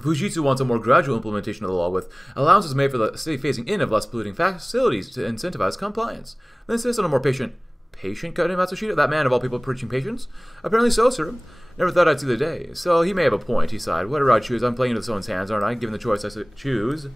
Fujitsu wants a more gradual implementation of the law with allowances made for the city phasing in of less polluting facilities to incentivize compliance. They insist on a more patient patient Kone Matsushita? That man of all people preaching patience? Apparently so, sir. Never thought I'd see the day. So he may have a point, he sighed. Whatever I choose, I'm playing into someone's hands, aren't I? Given the choice I choose.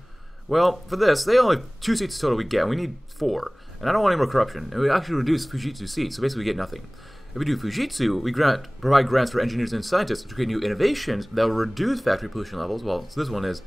Well, for this, they only have two seats total we get. We need four. And I don't want any more corruption. And we actually reduce Fujitsu's seats, so basically we get nothing. If we do Fujitsu, we grant provide grants for engineers and scientists to create new innovations that will reduce factory pollution levels. Well, so this one is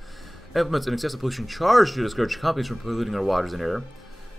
implements an excessive pollution charge to discourage companies from polluting our waters and air.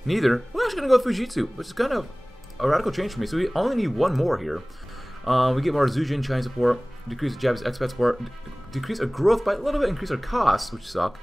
Neither. We're actually going to go with Fujitsu, which is kind of a radical change for me. So we only need one more here. Uh, we get more Zujin Chinese support, decrease Japanese expat support, decrease our growth by a little bit, increase our costs, which suck.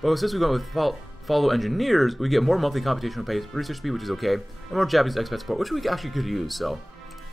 But since we went with follow, follow engineers, we get more monthly computational pace, research speed, which is okay, and more Japanese expat support, which we actually could use. So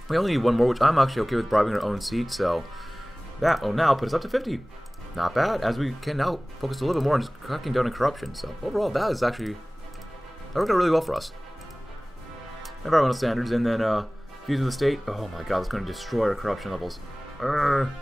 we only need one more, which I'm actually okay with bribing our own seat. So that will now put us up to 50. Not bad, as we can now focus a little bit more on just cracking down on corruption. So overall, that is actually that worked out really well for us environmental standards, and then uh, fuse the state. Oh my god, it's going to destroy our corruption levels. Urgh.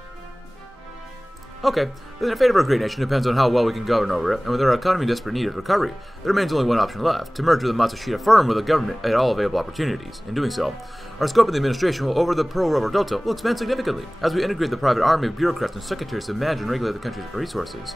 Okay, the fate of our great nation depends on how well we can govern over it, and with our economy in desperate need of recovery, there remains only one option left, to merge with the Matsushita firm with the government at all available opportunities. In doing so, our scope of the administration will, over the Pearl River Delta will expand significantly, as we integrate the private army of bureaucrats and secretaries to manage and regulate the country's resources.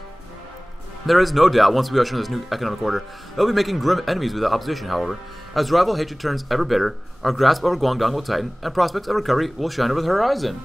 There is no doubt, once we usher in this new economic order, they'll be making grim enemies with the opposition, however. As rival hatred turns ever bitter, our grasp over Guangdong will tighten, and prospects of recovery will shine over the horizon.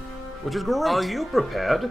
Which is great. Are you prepared?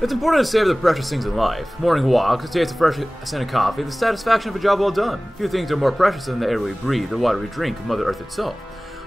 It's important to savor the precious things in life. Morning walk, a taste of fresh scent of coffee, the satisfaction of a job well done. Few things are more precious than the air we breathe, the water we drink, Mother Earth itself.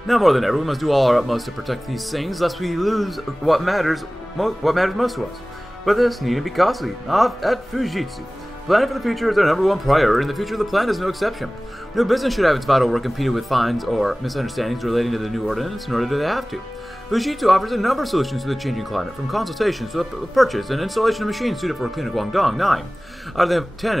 Now more than ever, we must do all our utmost to protect these things, lest we lose what matters, what matters most to us. But this needn't be costly. Not at Fujitsu. Planning for the future is our number one priority, and the future of the plan is no exception. No business should have its vital work impeded with fines or misunderstandings relating to the new ordinance, nor do they have to. Fujitsu offers a number of solutions to the changing climate, from consultations to the purchase and installation of machines suited for cleaner Guangdong 9. Out of the 10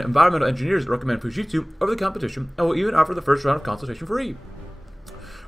environmental engineers recommend Fujitsu over the competition, and will even offer the first round of consultation free.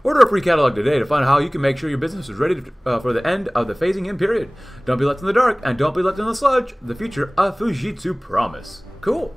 Order a free catalog today to find out how you can make sure your business is ready to, uh, for the end of the phasing in period. Don't be left in the dark, and don't be left in the sludge. The future of Fujitsu promise. Cool.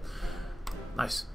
Nice.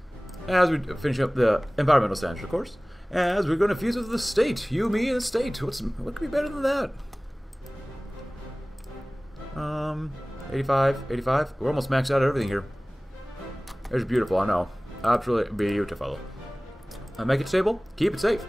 As we finish up the environmental standards, of course, as we're going to fuse with the state. You, me, and the state. What's what could be better than that? Um, 85, 85. We're almost maxed out everything here. It's beautiful, I know. Absolutely beautiful. Uh, make it stable, keep it safe.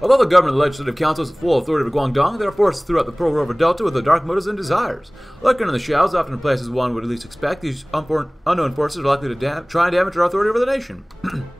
Although the government and legislative council has full authority over Guangdong, there are forces throughout the Pearl River Delta with their dark motives and desires. Lurking in the shadows, often in places one would at least expect, these unknown forces are likely to try and damage our authority over the nation.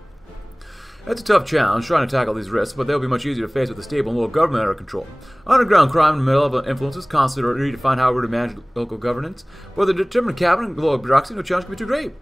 It's a tough challenge trying to tackle these risks, but they'll be much easier to face with a stable and local government under control. Underground crime and malevolent influences constantly redefine how we're to manage local governance. But a determined cabinet and local bureaucracy, no challenge can be too great.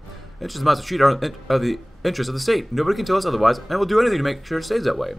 Interests of Matsushita are, are the interests of the state. Nobody can tell us otherwise, and we'll do anything to make sure it stays that way.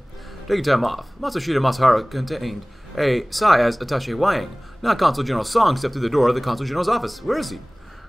Taking time off, Matsushita Masaharu contained a sigh as Attache Wang, not Consul General Song, stepped through the door of the Consul General's office. Where is he?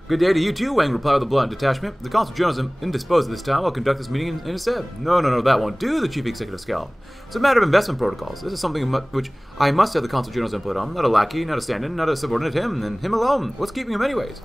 Good day to you too, Wang replied with a blunt detachment. The Consul General is indisposed at this time. I'll conduct this meeting in, in his stead. No, no, no, that won't do, the Chief Executive scowled. It's a matter of investment protocols. This is something which I must have the Consul General's input on. Not a lackey, not a stand-in, not a subordinate him, and him alone. What's keeping him anyways?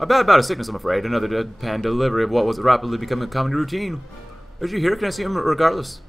A bad bout of sickness, I'm afraid. Another deadpan delivery of what was rapidly becoming a common routine. Is you here? Can I see him regardless?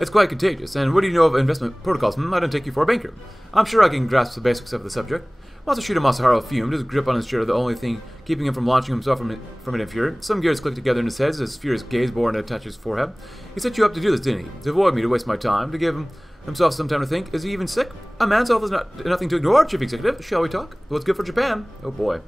It's quite contagious, and what do you know of investment protocols? Hmm, I don't take you for a banker. I'm sure I can grasp the basics of the subject. Matsushita Masaharu fumed, his grip on his chair the only thing keeping him from launching himself from it, from it in fury. Some gears clicked together in his head as his furious gaze bore and touched his forehead. He set you up to do this, didn't he? To avoid me, to waste my time, to give him himself some time to think. Is he even sick? A man's health is not nothing to ignore, Chief Executive. Shall we talk? What's good for Japan? Oh boy.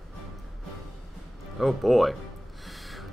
Oh boy.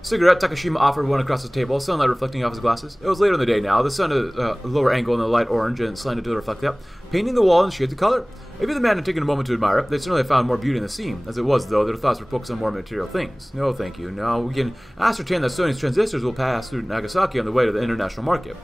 Cigarette, Takashima offered one across the table, sunlight reflecting off his glasses. It was later in the day now, the sun at uh, a lower angle in the light orange and slanted to reflect that, painting the wall in shades of color. If the man had taken a moment to admire it, they certainly found more beauty in the scene. As it was, though, their thoughts were focused on more material things. No, thank you. Now, we can ascertain that Sony's transistors will pass through Nagasaki on the way to the international market.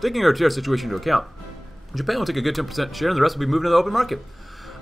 Taking our tier situation into account, Japan will take a good 10% share and the rest will be moving to the open market.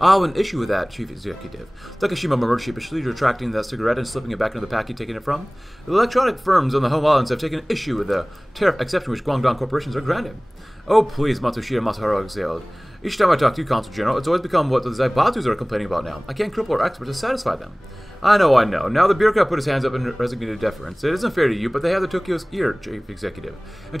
I have an issue with that, Chief Executive. Takashima murmured sheepishly, retracting the cigarette and slipping it back into the pack he'd taken it from. The electronic firms on the home islands have taken issue with the tariff exception which Guangdong corporations are granted. Oh, please, Matsushita Masaharu exhaled. Each time I talk to you, Consul General, it's always become what the Zaibatsus are complaining about now. I can't cripple our experts to satisfy them. I know, I know. Now the bureaucrat put his hands up in resignated deference. It isn't fair to you, but they have the Tokyo's ear, Chief Executive. And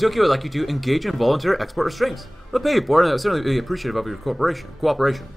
Tokyo would like you to engage in voluntary export restraints. They'll pay and certainly be appreciative of your cooperation. cooperation.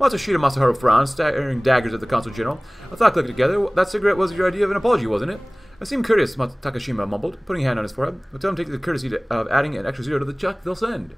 Matsushita Masaharu frowned, staring daggers at the Consul General. A thought clicked together. That cigarette was your idea of an apology, wasn't it? I seem courteous, Takashima mumbled, putting a hand on his forehead. But tell him to take the courtesy to, of adding an extra zero to the check they'll send.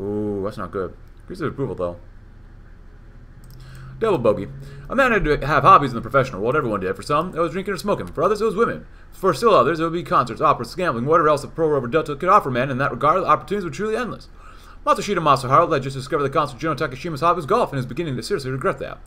Ooh, that's not good. Increase of approval, though. Double bogey. A man had to have hobbies in the professional world. Everyone did. For some, it was drinking or smoking. For others, it was women. For still others, it would be concerts, operas, gambling, whatever else the Pearl River Delta could offer men. In that regard, the opportunities were truly endless. Matsushita Masaharu had just discovered that Consul General Takashima's hobby was golf and is beginning to seriously regret that.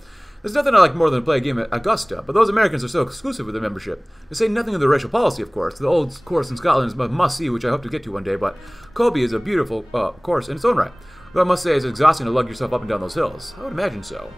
There's nothing I like more than to play a game at Augusta, but those Americans are so exclusive with their membership. To say nothing of the racial policy, of course. The old course in Scotland is a must-see, which I hope to get to one day, but Kobe is a beautiful uh, course in its own right. Though I must say it's exhausting to lug yourself up and down those hills. I would imagine so.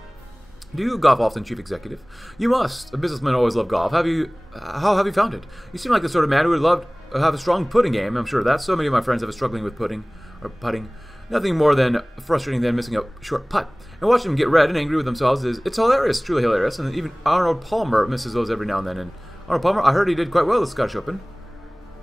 Do you golf often, Chief Executive? You must. A businessman always love golf. Have you? How have you found it? You seem like the sort of man who would love to have a strong putting game. I'm sure that so many of my friends have struggling with putting or putting. Nothing more than frustrating than missing a short putt. And watching them get red and angry with themselves is it's hilarious, truly hilarious. And even Arnold Palmer misses those every now and then. And Arnold Palmer, I heard he did quite well at the Scottish Open.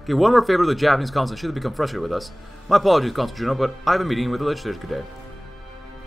Okay, one more favor to the Japanese consul should have become frustrated with us. My apologies, Consul Juno, but I have a meeting with the legislators today.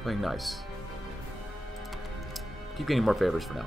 Playing nice. Keep getting more favors for now.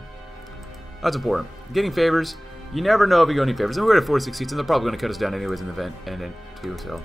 That's important. Getting favors, you never know if you get any favors. And we're at 46 seats, and they're probably going to cut us down anyways in the event and then too. So,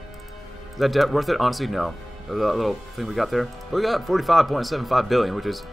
is that debt worth it? Honestly, no. That little thing we got there, but we got 45.75 billion, which is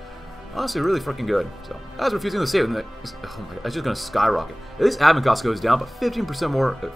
honestly really freaking good. So, I was refusing to it. And oh my god, it's just to skyrocket. At least admin cost goes down, but 15% more. Uh,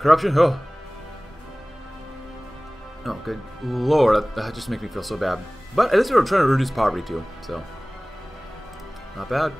corruption? Oh. Oh, good lord, that, that just makes me feel so bad. But at least we're trying to reduce poverty too, so. Not bad.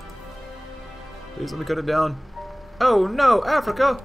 Please let me cut it down. Oh no, Africa!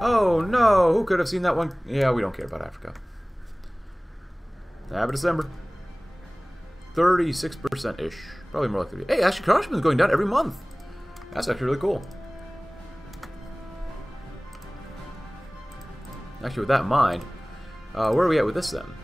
Oh no, who could have seen that one? Yeah, we don't care about Africa. A December. 36%-ish. Probably more like 30. Hey, actually, going down every month. That's actually really cool. Actually, with that in mind, uh, where are we at with this then?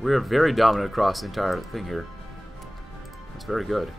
We are very dominant across the entire thing here. That's very good.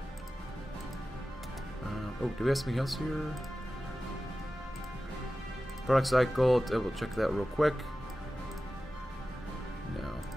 Uh, oh, do we have something else here? Product cycle, we'll check that real quick. No.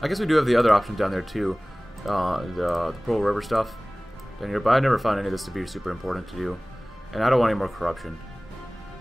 I guess we do have the other option down there too. Uh, the, the Pearl River stuff down here, but I never found any of this to be super important to do. And I don't want any more corruption.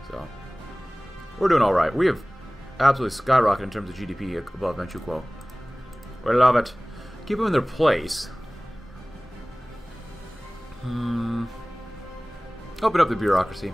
So, we're doing alright. We have absolutely skyrocketed in terms of GDP above Manchukuo. We love it. Keep them in their place. Hmm. Open up the bureaucracy.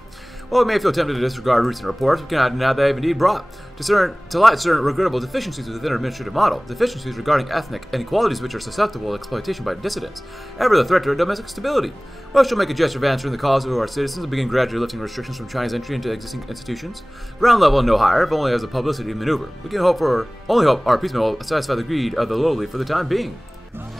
While we may feel tempted to disregard recent reports, we cannot deny that they have indeed brought to, certain, to light certain regrettable deficiencies within our administrative model, deficiencies regarding ethnic inequalities which are susceptible to exploitation by dissidents, ever the threat to our domestic stability. We shall make a gesture of answering the cause of our citizens and begin gradually lifting restrictions from China's entry into existing institutions. Ground level no higher, if only as a publicity maneuver. We can hope for, only hope our appeasement will satisfy the greed of the lowly for the time being.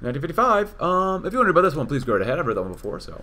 1955. Um, if you wonder about this one, please go right ahead. I've read that one before, so.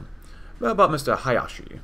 About Mr. Hayashi?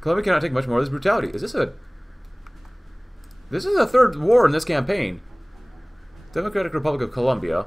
Colombia cannot take much more of this brutality. Is this a... This is a third war in this campaign. Democratic Republic of Colombia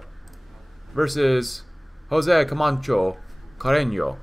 versus Jose Camacho Carreño.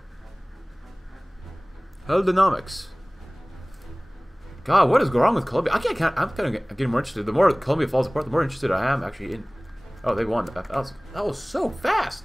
Heldenomics. God, what is going on with Colombia? I can't. can't I'm kind of getting more interested. The more Colombia falls apart, the more interested I am actually in. Oh, they won. That was that was so fast.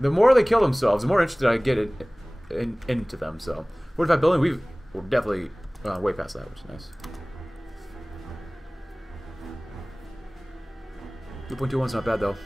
The more they kill themselves, the more interested I get in, in, into them. So, 45 billion. We've we're definitely uh, way past that, which is nice. 2.21's not bad though.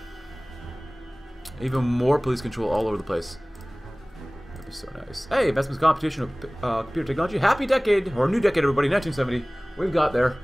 Even more police control all over the place. That'd be so nice. Hey, investments competition of uh, computer technology. Happy decade, or new decade, everybody. 1970. We've got there.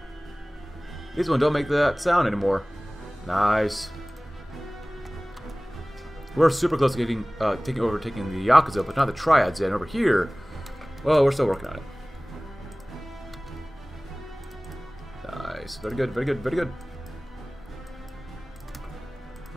These one don't make that sound anymore. Nice. We're super close to getting, uh, taking over, taking the Yakuza, but not the Triads. And over here, well, we're still working on it. Nice. Very good, very good, very good.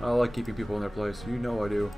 I like keeping people in their place. You know I do.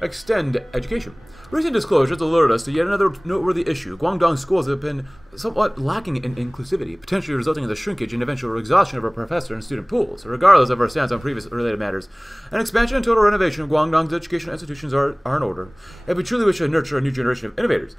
Extend education. Recent disclosures alerted us to yet another noteworthy issue. Guangdong schools have been somewhat lacking in inclusivity, potentially resulting in the shrinkage and eventual exhaustion of our professor and student pools. Regardless of our stance on previous related matters, an expansion and total renovation of Guangdong's educational institutions are, are in order. If we truly wish to nurture a new generation of innovators,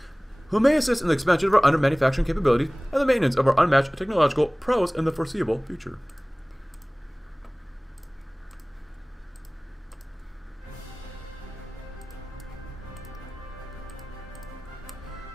who may assist in the expansion of our under manufacturing capability and the maintenance of our unmatched technological prowess in the foreseeable future.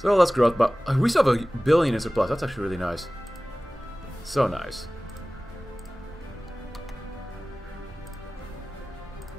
So less growth, but we still have a billion in surplus. That's actually really nice. So nice.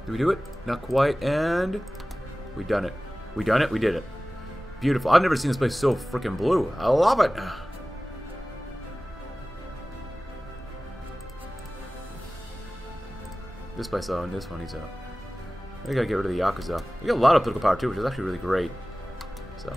Did we do it? Not quite, and we done it. We done it. We did it. Beautiful. I've never seen this place so freaking blue. I love it. This place though, and this one needs out. I gotta get rid of the Yakuza. We got a lot of political power too, which is actually really great. So.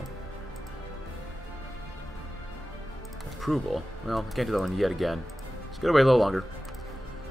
Approval. Well, I can't do that one yet again. Just gotta wait a little longer.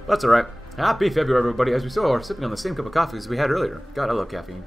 That's alright. Happy February, everybody. As we saw, we're sipping on the same cup of coffee as we had earlier. God, I love caffeine.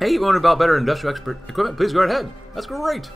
Hey, you wonder about better industrial expert equipment? Please go ahead. That's great.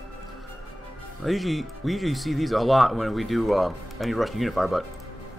I usually we usually see these a lot when we do uh, any Russian Unifier, but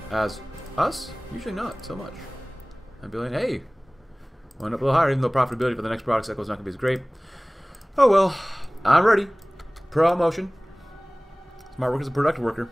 as us, usually not so much. I'm feeling, hey, went up a little higher, even though profitability for the next product cycle is not going to be as great. Oh well, I'm ready. Promotion. Smart worker is a productive worker.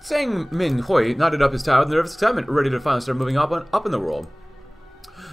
Tsang Min Hui nodded up his towel with nervous excitement, ready to finally start moving up on, up in the world.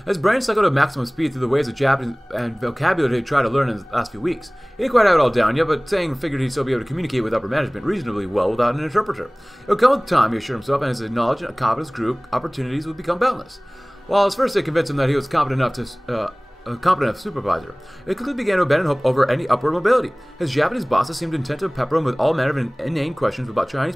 His brain cycled at maximum speed through the ways of Japanese and vocabulary he'd tried to learn in the last few weeks. He didn't quite have it all down yet, but Tsang figured he'd still be able to communicate with upper management reasonably well without an interpreter. It would come with time, he assured himself, and his knowledge and confidence grew, opportunities would become boundless. While his first day convinced him that he was competent enough to uh, a competent supervisor. It quickly began to abandon hope over any upward mobility. His Japanese bosses seemed intent to pepper him with all manner of inane questions about Chinese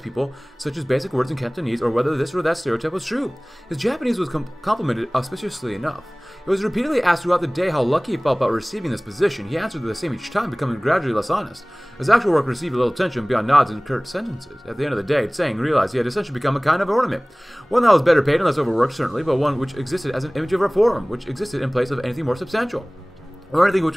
people, such as basic words in Cantonese or whether this or that stereotype was true. His Japanese was com complimented auspiciously enough. He was repeatedly asked throughout the day how lucky he felt about receiving this position. He answered the same each time, becoming gradually less honest. His actual work received little attention beyond nods and curt sentences. At the end of the day, Tsang realized he had essentially become a kind of ornament. One that was better paid and less overworked, certainly, but one which existed as an image of reform, which existed in place of anything more substantial or anything which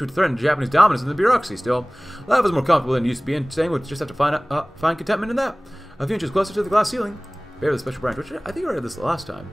would threaten Japanese dominance in the bureaucracy still. Life was more comfortable than it used to be, and Tsang would just have to find, uh, find contentment in that. A few inches closer to the glass ceiling. Bear the special branch, which I think I read this last time.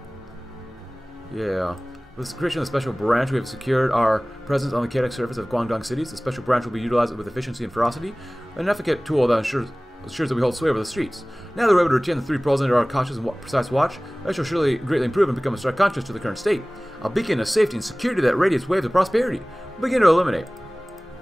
Yeah. With the creation of the special branch, we have secured our presence on the chaotic surface of Guangdong cities. The special branch will be utilized with efficiency and ferocity, an efficacious tool that ensures, ensures that we hold sway over the streets. Now that we're able to retain the three pearls under our cautious and precise watch, I shall surely greatly improve and become a stark contrast to the current state. A beacon of safety and security that radiates waves of prosperity. will begin to eliminate.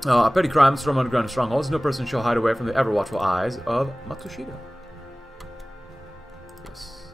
Uh, petty crimes from underground strongholds. No person shall hide away from the ever-watchful eyes of Matsushita. Yes.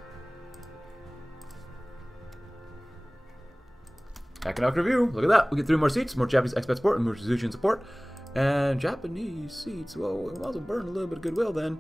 Economic review. Look at that. We get three more seats, more Japanese expat support, and more Tsuchian support. And Japanese seats. Well, we might as well burn a little bit of goodwill then.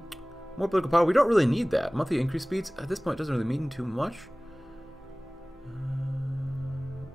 More political power. We don't really need that. Monthly increase speeds at this point doesn't really mean too much.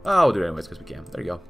Uh, oh, we'll do it anyways because we can. There you go.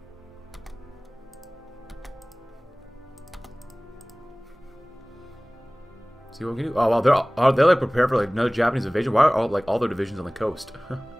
See what we can do. Oh wow, they're are they like prepared for like another Japanese invasion? Why are all like all their divisions on the coast?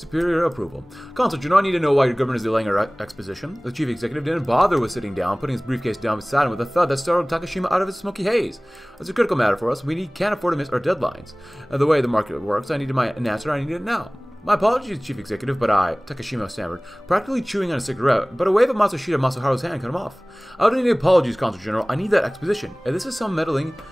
superior approval. Consul General, not need to know why your government is delaying our exposition. The chief executive didn't bother with sitting down, putting his briefcase down beside him with a thud that startled Takashima out of his smoky haze. It's a critical matter for us. We need, can't afford to miss our deadlines. Uh, the way the market works, I needed my answer, I need it now. My apologies, Chief Executive, but I, Takashima stammered, practically chewing on a cigarette, but a wave of Matsushita Masaharu's hand cut him off. I don't need apologies, Consul General. I need that exposition. And this is some meddling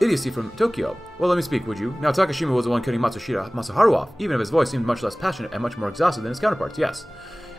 idiocy from Tokyo. Well, let me speak, would you? Now, Takashima was the one cutting Matsushita Masaharu off, even if his voice seemed much less passionate and much more exhausted than his counterparts, yes.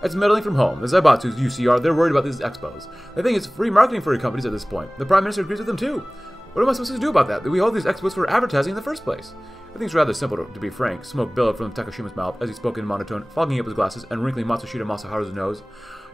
It's meddling from home. The Zaibatsu's UCR, they're worried about these expos. They think it's free marketing for your companies at this point. The Prime Minister agrees with them too. What am I supposed to do about that? We hold these expos for advertising in the first place. I think it's rather simple, to, be frank. Smoke billowed from Takashima's mouth as he spoke in monotone, fogging up his glasses and wrinkling Matsushita Masaharu's nose.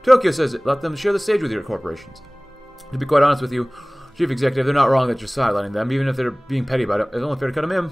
Tokyo says it. Let them share the stage with your corporations. To be quite honest with you, Chief Executive, they're not wrong that you're sidelining them, even if they're being petty about it. It's only fair to cut them in.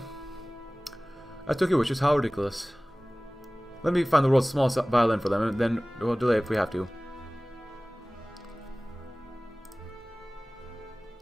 As Tokyo wishes, how ridiculous. Let me find the world's smallest violin for them, and then we'll delay if we have to.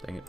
Dang it.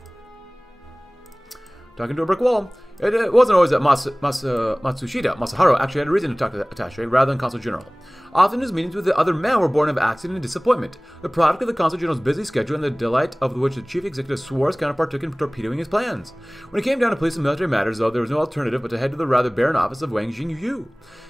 Talking to a brick wall. It, it wasn't always that Mas, Mas, uh, Matsushita, Masaharu, actually had a reason to talk to the attache rather than Consul General. Often his meetings with the other men were born of accident and disappointment, the product of the Consul General's busy schedule and the delight of which the chief executive swore his counterpart took in torpedoing his plans. When it came down to police and military matters, though, there was no alternative but to head to the rather barren office of Wang Jingyu.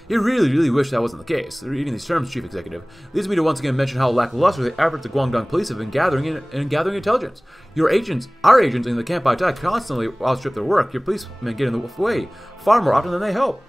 He really, really wished that wasn't the case. Reading these terms, chief executive, leads me to once again mention how lackluster the efforts of Guangdong police have been gathering in, in gathering intelligence. Your agents, our agents in the Kempeitai constantly outstrip their work. Your policemen get in the way far more often than they help.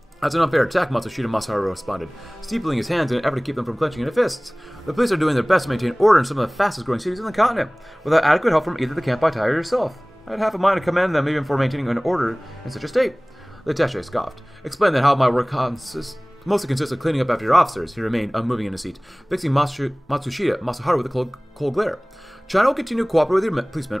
That's an unfair attack, Matsushita Masaharu responded, steepling his hands in an effort to keep them from clenching into fists. The police are doing their best to maintain order in some of the fastest growing cities in the continent, without adequate help from either the Kempeitai or yourself. I had half a mind to commend them even for maintaining an order in such a state. The attache scoffed. Explain that how my work consists mostly consists of cleaning up after your officers. He remained unmoving in his seat, fixing Matsushita Masaharu with a cold, cold glare. China will continue to cooperate with your policemen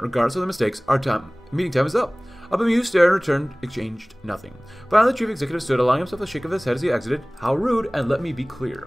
regardless of their mistakes. Our time meeting time is up. A bemused stare in return exchanged nothing. Finally, the chief executive stood, allowing himself a shake of his head as he exited. How rude, and let me be clear.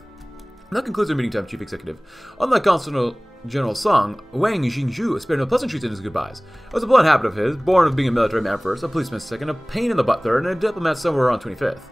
that concludes our meeting time, Chief Executive. Unlike Consul General Song, Wang Jingzhu spared no pleasantries in his goodbyes. It was a blunt habit of his, born of being a military man first, a policeman second, a pain in the butt third, and a diplomat somewhere around 25th.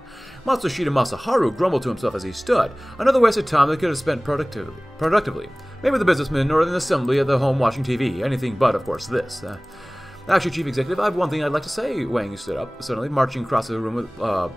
Matsushita Masaharu grumbled to himself as he stood. Another waste of time that could have spent productively. productively. Maybe the businessman or the assembly at the home watching TV. Anything but, of course, this. Uh, Actually, Chief Executive, I have one thing I'd like to say. Wang stood up, suddenly, marching across the room with, uh,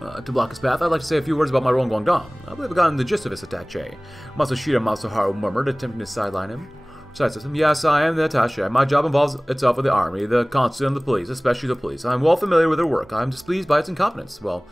uh, to block his path. I'd like to say a few words about my role in Guangdong. I believe I've gotten the gist of his attache. Matsushita Masaharu murmured, attempting to sideline him. Side system, yes, I am the attache. My job involves itself with the army, the consul, and the police, especially the police. I'm well familiar with their work. I'm displeased by its incompetence. Well,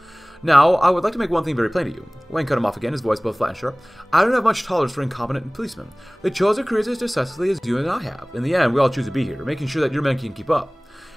now, I would like to make one thing very plain to you. Wayne cut him off again, his voice both flat and sharp. I don't have much tolerance for incompetent policemen. They chose their careers as decisively as you and I have. In the end, we all choose to be here, making sure that your men can keep up.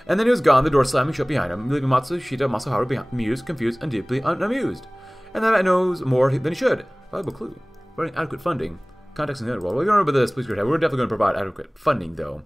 And then he was gone, the door slamming shut behind him, leaving Matsushita Masaharu bemused, confused, and deeply unamused. And that man knows more than he should. Valuable clue. Providing adequate funding. Context in the world. Well, you remember this, please, We're definitely going to provide adequate funding, though.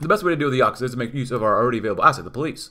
The best way to deal with the Yakuza is to make use of our already available asset, the police.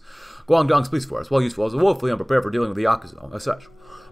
Guangdong's police force, while useful, is woefully unprepared for dealing with the Yakuza as such.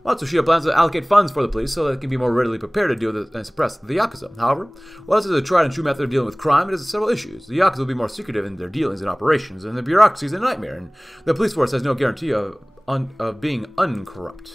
Matsushita plans to allocate funds for the police so that it can be more readily prepared to deal with and suppress the Yakuza. However, while this is a tried and true method of dealing with crime, it has several issues. The Yakuza will be more secretive in their dealings and operations, and the bureaucracy is a nightmare, and the police force has no guarantee of, un of being uncorrupt.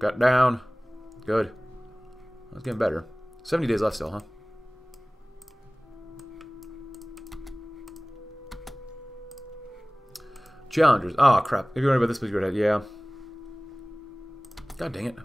Got down. Good. That's getting better. 70 days left still, huh? Challengers. Oh, crap. If you're wondering about this, please go ahead. Yeah. God dang it.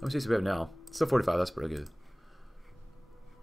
Let me see what we have now. Still 45. That's pretty good.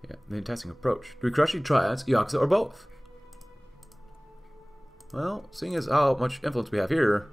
Yeah, the enticing approach. Do we crush the triads, Yakuza, or both? Well, seeing as how much influence we have here,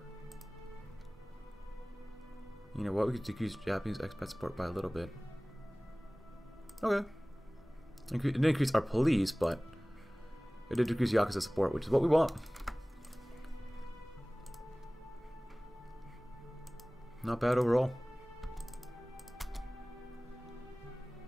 you know what, we could decrease Japanese expat support by a little bit. Okay. It didn't increase our police, but it did decrease Yakuza support, which is what we want. Not bad overall.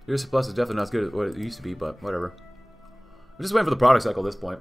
US Plus is definitely not as good as what it used to be, but whatever. I'm just waiting for the product cycle at this point.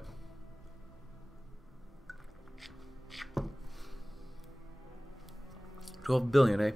Twelve billion, eh?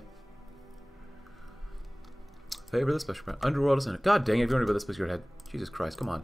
Favor the special brand. Underworld it. God dang it, if you want to this place your head. Jesus Christ, come on.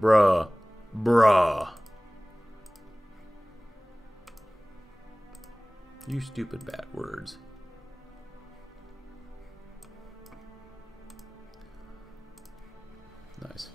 Bruh. Bruh. You stupid bat words. Nice.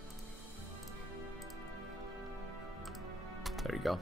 There you go.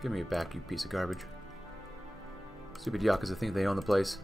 Give me it back, you piece of garbage. Stupid Yakuza think they own the place.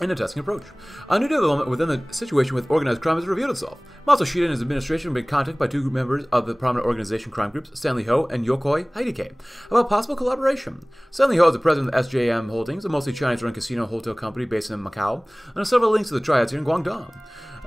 And a testing approach. A new development within the situation with organized crime has revealed itself. Matsushita and his administration have been contacted by two group members of the prominent organization crime groups, Stanley Ho and Yokoi Hideki, about possible collaboration. Stanley Ho is the president of SJM Holdings, a mostly Chinese-run casino hotel company based in Macau, and has several links to the triads here in Guangdong.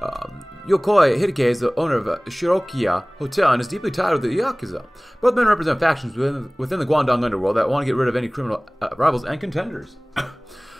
Um, Yokoi Hideki is the owner of Shirokiya Hotel and is deeply tied with the Yakuza. Both men represent factions within, within the Guangdong underworld that want to get rid of any criminal uh, rivals and contenders.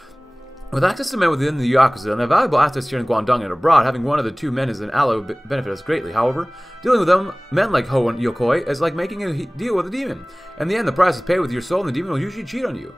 With access to men within the Yakuza and their valuable assets here in Guangdong and abroad, having one of the two men as an ally would benefit us greatly. However, dealing with them, men like Ho and Yokoi, is like making a deal with a demon. In the end, the price is paid with your soul, and the demon will usually cheat on you.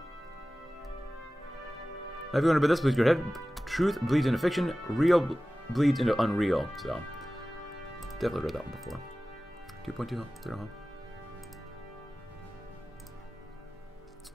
Have you wondered this? Bleeds your head. Truth bleeds into fiction. Real bleeds into unreal. So, definitely read that one before. 2.20, huh?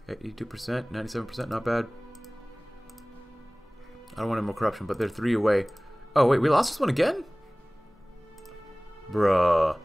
82%, 97%, not bad. I don't want any more corruption, but they're three away. Oh, wait, we lost this one again? Bruh.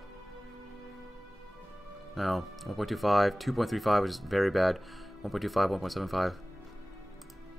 No. 1.25, 2.35, which is very bad. 1.25, 1.75.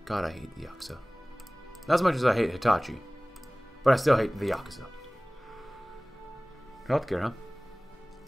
God, I hate the Yakuza. Not as much as I hate Hitachi. But I still hate the Yakuza. Healthcare, huh?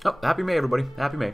Oh, happy May, everybody. Happy May.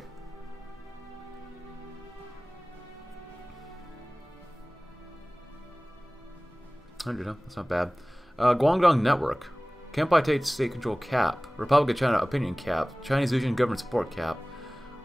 100, huh? That's not bad. Uh, Guangdong Network. Kempai State Control Cap. Republic of China Opinion Cap. Chinese Asian Government Support Cap.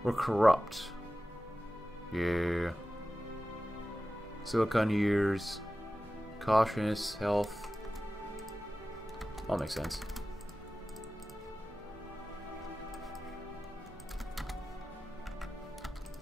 We're corrupt. Yeah. Silicon Years. Cautious. Health. All makes sense.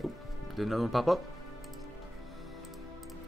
Oh, did another one pop up?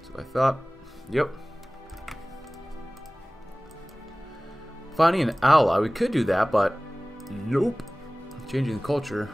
So I thought. Yep. Finding an ally. We could do that, but nope. Changing the culture.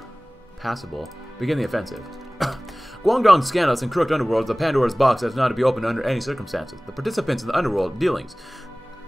Passable. Begin the offensive. Guangdong scandalous and crooked underworld is a Pandora's box that's not to be opened under any circumstances. The participants in the underworld dealings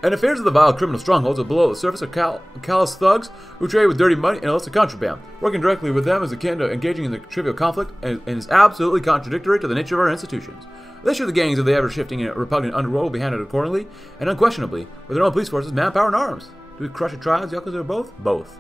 and affairs of the vile criminal strongholds are below the surface are cal callous thugs who trade with dirty money and illicit contraband. Working directly with them is akin to engaging in the trivial conflict and, and is absolutely contradictory to the nature of our institutions. The issue of the gangs of the ever-shifting and repugnant underworld will be handled accordingly and unquestionably with their own police forces, manpower, and arms. Do we crush the triads, Yakuza, or both? Both.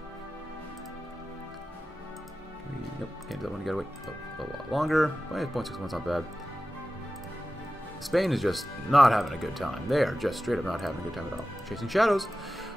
Nope, can't do that one. You gotta wait a, a lot longer. 0.6 months not bad. Spain is just not having a good time. They are just straight up not having a good time at all. Chasing shadows.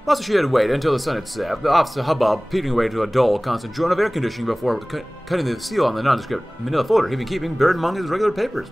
Matsushita had waited until the sun had set, the officer hubbub peeping away to a dull, constant drone of air conditioning before cu cutting the seal on the nondescript manila folder he'd been keeping buried among his regular papers.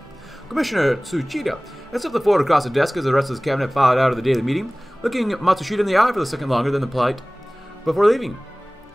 Commissioner Tsuchida slipped the folder across the desk as the rest of his cabinet filed out of the daily meeting, looking Matsushita in the eye for the second longer than the polite before leaving.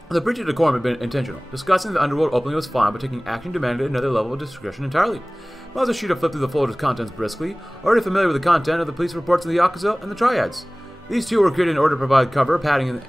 The breach of decorum had been intentional. Discussing the underworld openly was fine, but taking action demanded another level of discretion entirely. Matsushita flipped through the folder's contents briskly, already familiar with the content of the police reports of the Yakuza and the Triads. These two were created in order to provide cover, padding in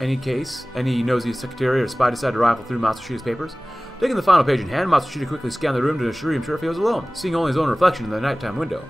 any case any nosy secretary or spy decided to rifle through Matsushita's papers. Taking the final page in hand, Matsushita quickly scanned the room to assure himself he was alone, seeing only his own reflection in the nighttime window.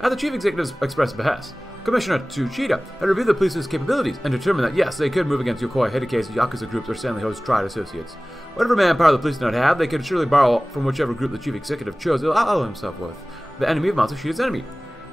At the chief executive's express behest, Commissioner Tsuchida had reviewed the police's capabilities and determined that yes, they could move against Yokoi Hideki's Yakuza groups or Stanley Ho's Triad associates. Whatever manpower the police did not have, they could surely borrow from whichever group the chief executive chose to ally himself with, the enemy of Matsushita's enemy.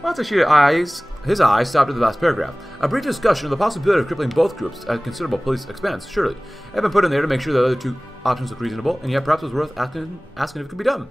Matsushita's eyes, his eyes stopped at the last paragraph. A brief discussion of the possibility of crippling both groups at considerable police expense, surely, had been put in there to make sure the other two options looked reasonable, and yet perhaps it was worth asking, asking if it could be done.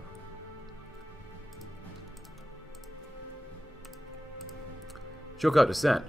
Choke out dissent.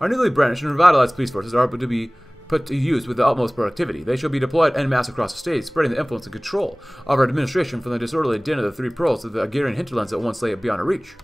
Our newly brandished and revitalized police forces are to be put to use with the utmost productivity. They shall be deployed en masse across the state, spreading the influence and control of our administration from the disorderly din of the Three Pearls to the Agarian hinterlands that once lay beyond our reach.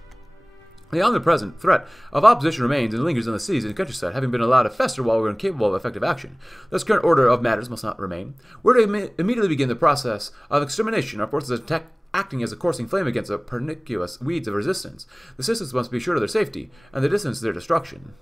The omnipresent threat of opposition remains and lingers in the cities and countryside, having been allowed to fester while we are incapable of effective action. This current order of matters must not remain. We're to Im immediately begin the process of extermination. Our forces attack acting as a coursing flame against the pernicious weeds of resistance. The citizens must be sure of their safety, and the distance their destruction.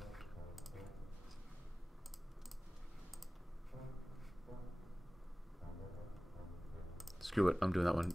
Screw it, I'm doing that one.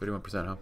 31%, huh?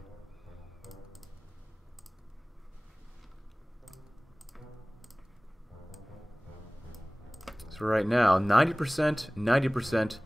For right now. 90%, 90%.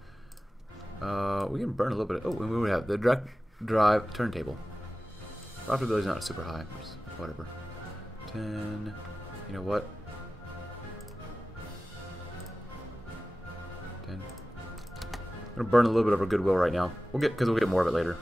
Uh, we can burn a little bit. Oh, and we would have the direct drive turntable. Profitability is not super high. Whatever. 10. You know what? 10. I'm gonna burn a little bit of our goodwill right now. We'll get because we'll get more of it later.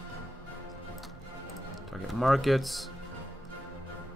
Target markets.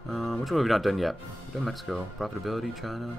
Uh, which one have we not done yet? We've done Mexico. Profitability, China.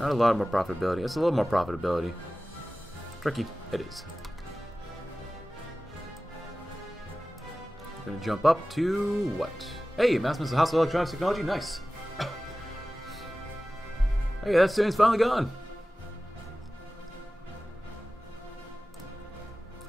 Not a lot more profitability. It's a little more profitability. Tricky. It is. Gonna jump up to what? Hey, Massman's House of Electronics Technology. Nice. hey, that student's finally gone.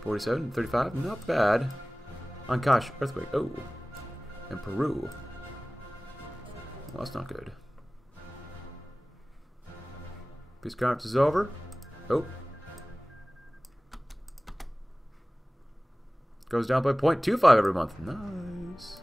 47, 35, not bad. Ancash, earthquake. Oh. And Peru. Well, that's not good. Peace conference is over. Oh. Goes down by 0.25 every month. Nice.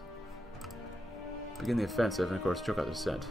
Begin the offensive and, of course, choke out the scent.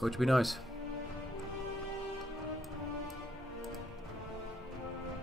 Which would be nice.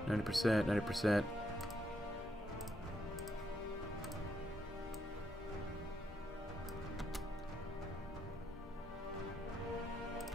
90%, 90%.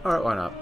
Alright, why not?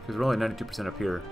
Because we're only 92% up here.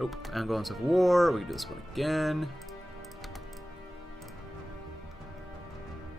Oh, Angolan Civil War. We can do this one again.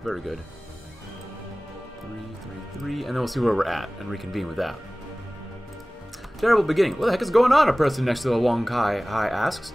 Very good. Three, three, three. And then we'll see where we're at and reconvene with that. Terrible beginning. What the heck is going on? A person next to the Wong Kai asks.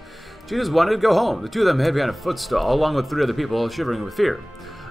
She just wanted to go home. The two of them hid behind a footstool, along with three other people shivering with fear.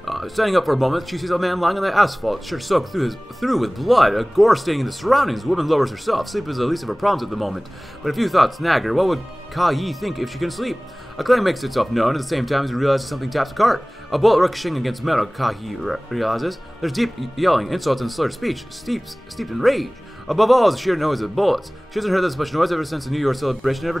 Uh, standing up for a moment, she sees a man lying on the asphalt, shirt soaked through, his, through with blood, a gore staining the surroundings. The woman lowers herself. Sleep is the least of her problems at the moment, but a few thoughts nag her. What would Ka Yi think if she can sleep? A claim makes itself known at the same time as he realizes something taps the cart. A bullet ricocheting against metal, Ka Yi re realizes. There's deep yelling, insults, and slurred speech, steeped, steeped in rage. Above all is the sheer noise of bullets. She hasn't heard this much noise ever since the New Year celebration of her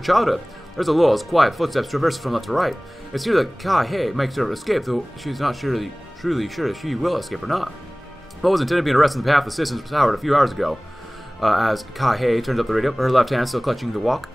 childhood. There's a lull as quiet footsteps traverse from left to right. It's here that Ka He makes her escape, though she's not surely, truly sure if she will escape or not. What was intended to be an arrest in the path of the citizens Howard a few hours ago. Uh, as Ka He turns up the radio, her left hand still clutching the walk.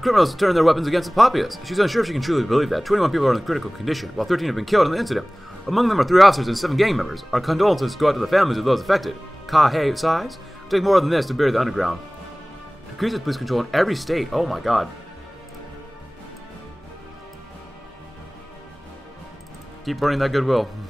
Criminals turn their weapons against the populace. She's unsure if she can truly believe that. 21 people are in critical condition, while 13 have been killed in the incident. Among them are three officers and seven gang members. Our condolences go out to the families of those affected. Ka He sighs. Take more than this to bury the underground. Decreases police control in every state. Oh my god. Keep burning that goodwill. Hmm.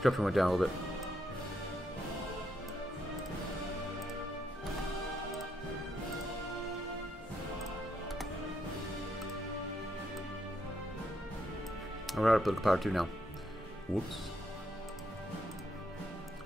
Corruption went down a little bit. we're out of political power too now. Whoops.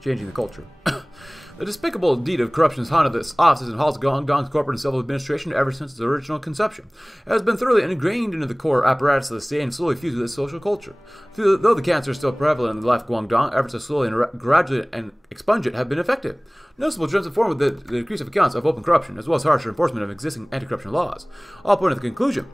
Changing the culture. the despicable deed of corruption has haunted the offices and halls of Guangdong's corporate and civil administration ever since its original conception. It has been thoroughly ingrained into the core apparatus of the state and slowly fused with its social culture. Though the cancer is still prevalent in the life of Guangdong, efforts to slowly and gradually and expunge it have been effective. Noticeable trends have formed with the, the decrease of accounts of open corruption, as well as harsher enforcement of existing anti-corruption laws. All point at the conclusion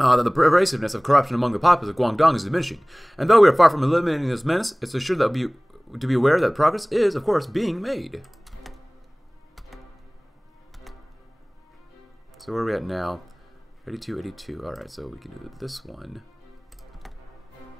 uh, that the pervasiveness of corruption among the populace of Guangdong is diminishing. And though we are far from eliminating this menace, it's assured that we, to be aware that progress is, of course, being made. So where are we at now? 82, 82. Alright, so we can do this one.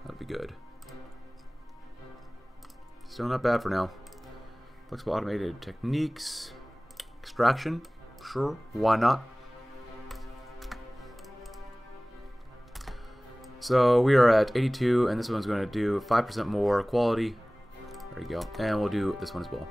That'd be good. Still not bad for now. Flexible automated techniques. Extraction. Sure, why not? So we are at 82, and this one's going to do 5% more quality. There you go. And we'll do this one as well.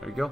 There you go.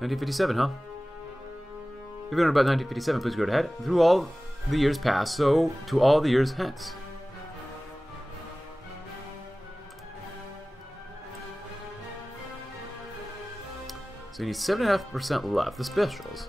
1957, huh? If you learned about 1957, please go ahead. Through all the years past, so to all the years hence. So you need 7.5% left. The specials.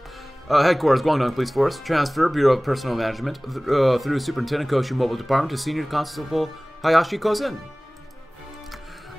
Uh, headquarters, Guangdong Police Force. Transfer, Bureau of Personnel Management, uh, through Superintendent Koshu Mobile Department to Senior Constable Hayashi Kozen.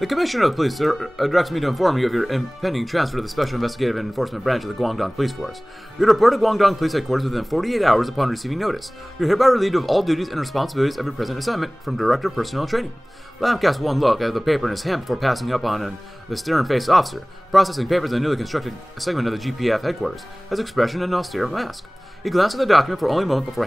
The Commissioner of Police uh, directs me to inform you of your impending transfer to the Special Investigative and Enforcement Branch of the Guangdong Police Force. You report to Guangdong Police Headquarters within 48 hours upon receiving notice. You're hereby relieved of all duties and responsibilities of your present assignment from Director of Personnel Training. Lam casts one look at the paper in his hand before passing up on an, the stern-faced officer, processing papers in the newly constructed segment of the GPF headquarters, his expression an austere mask. He glanced at the document for only a moment before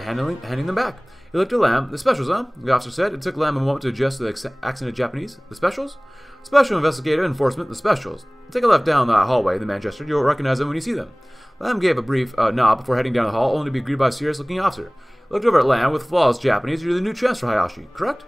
handling, handing them back. He looked at Lam. The specials, huh? The officer said. It took Lam a moment to adjust to the accent of Japanese. The specials? Special Investigative Enforcement, the specials. Take a left down that hallway, the man gestured. You'll recognize them when you see them. Lam gave a brief uh, nod before heading down the hall, only to be greeted by a serious-looking officer. Looked over at Lam with flawless Japanese. You're the new transfer, Hayashi, correct?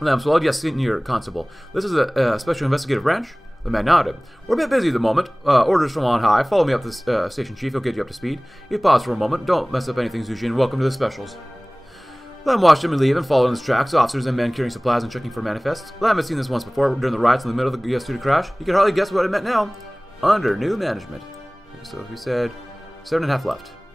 Lam swallowed. Yes, senior constable. This is a, a special investigative branch? The man nodded. We're a bit busy at the moment. Uh, orders from on high. Follow me up to the uh, station chief. He'll get you up to speed. He paused for a moment. Don't mess up anything, Zujin. Welcome to the specials. Lam watched him leave and followed in his tracks, officers and men carrying supplies and checking for manifests. Lam had seen this once before during the riots in the middle of the US Studio crash. He could hardly guess what it meant now. Under new management. So he said seven and a half left.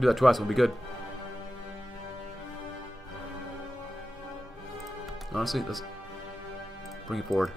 Do that twice, we'll be good. Honestly, let's bring it forward.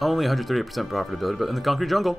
Only 138% profitability, but in the concrete jungle.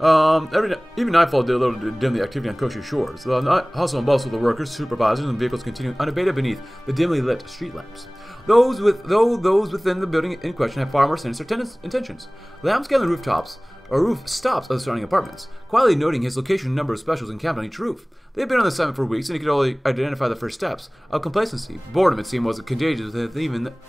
Um, every, even nightfall did a little dim the activity on Koshu shores. The hustle and bustle of the workers, supervisors, and vehicles continuing unabated beneath the dimly lit street lamps. Those with though those within the building in question had far more sinister intentions. Lamps the rooftops or roof stops of the surrounding apartments, quietly noting his location and number of specials encamped on each roof. They had been on the summit for weeks, and he could only identify the first steps of complacency. Boredom, it seemed, was contagious even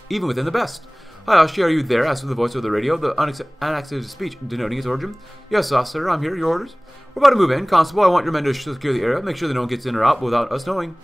even within the best. Hayashi, are you there? asked the voice over the radio, the unaccented speech denoting its origin. Yes, officer, I'm here. Your orders? We're about to move in. Constable, I want your men to secure the area. Make sure that no one gets in or out without us knowing.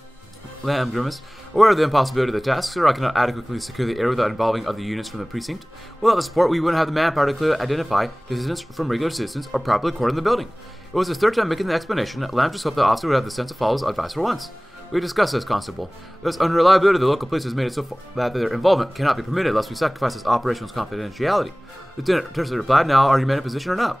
Lam grimaced. Aware of the impossibility of the task, sir, I cannot adequately secure the area without involving other units from the precinct. Without the support, we wouldn't have the manpower to clearly identify dissidents from regular citizens or properly cordon the building. It was his third time making the explanation. Lam just hoped the officer would have the sense to follow his advice for once. We discussed this, Constable. This unreliability of the local police has made it so far that their involvement cannot be permitted unless we sacrifice this operation's confidentiality. Lieutenant tersely replied, Now, are you men in position or not?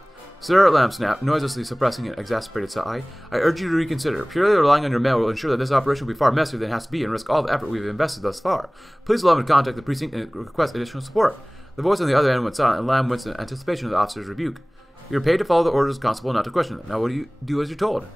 Sir, snapped, noiselessly suppressing an exasperated sigh. I urge you to reconsider. Purely relying on your men will ensure that this operation will be far messier than it has to be and risk all the effort we've invested thus far. Please allow me to contact the precinct and request additional support. The voice on the other end went silent, and Lam winced in anticipation of the officer's rebuke. You're paid to follow the orders constable, not to question them. Now, what do you do as you're told?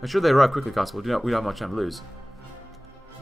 I'm sure they arrive quickly, Constable. Do not, we don't have much time to lose.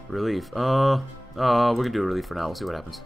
Relief. Uh, uh, we can do a relief for now. We'll see what happens.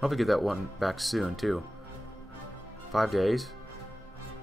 Hope we get that one back soon, too. Five days.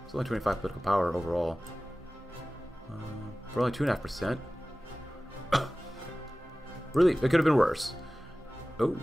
It's only 25 political power overall. Uh, for only 2.5%. really, It could have been worse. Oh.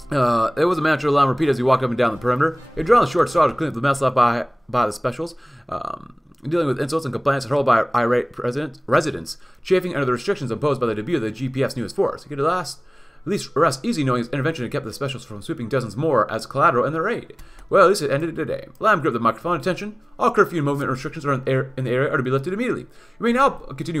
Uh, it was a mantra alarm repeat as he walked up and down the perimeter. Had drawn a short straw to clean up the mess left by, by the specials. Um, dealing with insults and complaints hurled by irate residents, chafing under the restrictions imposed by the debut of the GPF's newest force. He could last least rest easy knowing his intervention had kept the specials from sweeping dozens more as collateral in their raid. Well, at least it ended today. Lam gripped the microphone. Attention. All curfew and movement restrictions around in the area are to be lifted immediately. You may now continue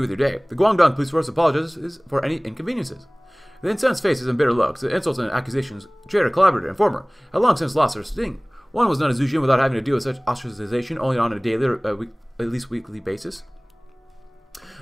with your day. The Guangdong Police Force apologizes for any inconveniences. The incensed faces and bitter looks, the insults and accusations, traitor, collaborator, and former, had long since lost their sting. One was not a Zujin without having to deal with such ostracization only on a daily or uh, week, at least weekly basis.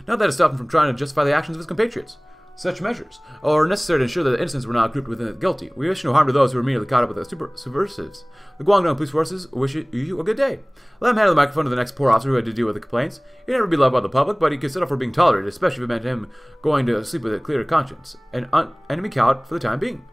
Not that it stopped him from trying to justify the actions of his compatriots. Such measures are necessary to ensure that the innocents were not grouped within the guilty. We wish no harm to those who were immediately caught up with the super subversives. The Guangdong police forces wish you a good day. Let him hand the microphone to the next poor officer who had to deal with the complaints. He'd never be loved by the public, but he could settle for being tolerated, especially if it meant him going to sleep with a clear conscience. An enemy cowed for the time being.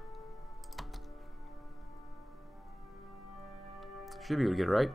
Should be able to get it right.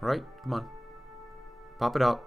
Right? Come on. Pop it out.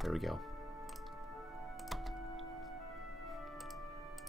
There we go.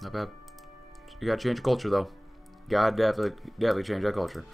Not bad. You gotta change culture, though. Gotta definitely, definitely change that culture.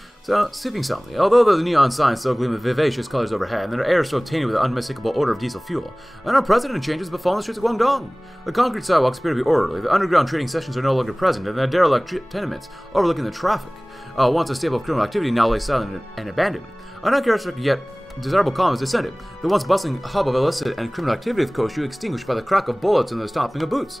So, sipping something. Although the neon signs still gleam with vivacious colors overhead, and their air is still tainted with the unmistakable odor of diesel fuel, an unprecedented change has befallen the streets of Guangdong. The concrete sidewalks appear to be orderly, the underground trading sessions are no longer present, and the derelict tenements overlooking the traffic, uh, once a staple of criminal activity, now lay silent and abandoned. Uncharacteristic yet desirable calm has descended. The once bustling hub of illicit and criminal activity of Koshu extinguished by the crack of bullets and the stomping of boots.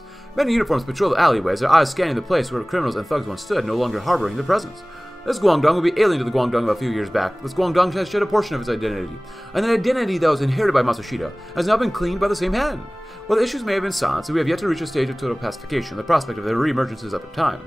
In uniforms patrol the alleyways, their eyes scanning the place where criminals and thugs once stood, no longer harboring their presence. This Guangdong will be alien to the Guangdong of a few years back. This Guangdong has shed a portion of its identity. And an identity that was inherited by Matsushita has now been cleaned by the same hand. While the issues may have been silenced, we have yet to reach a stage of total pacification, the prospect of their re-emergence is up in time.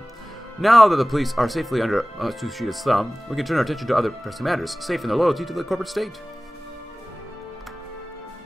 Now that the police are safely under Matsushita's thumb, we can turn our attention to other pressing matters, safe in their loyalty to the corporate state.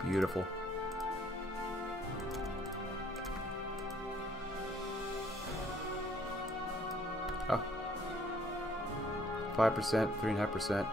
Beautiful. Oh. 5%, 3.5%.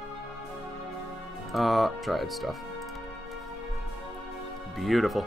Uh, triad stuff. Beautiful.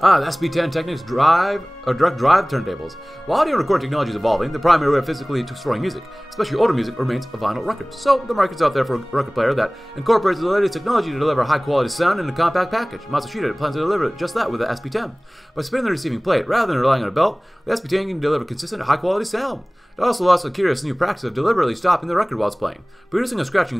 Ah, the SP10 Technics drive or direct drive turntables. While audio recording technology is evolving, the primary way of physically storing music, especially older music, remains vinyl records. So the market's out there for a record player that incorporates the latest technology to deliver high quality sound in a compact package. Matsushita plans to deliver just that with the SP10. By spinning the receiving plate rather than relying on a belt, the SP10 can deliver consistent high quality sound. It also allows a curious new practice of deliberately stopping the record while it's playing, producing and scratching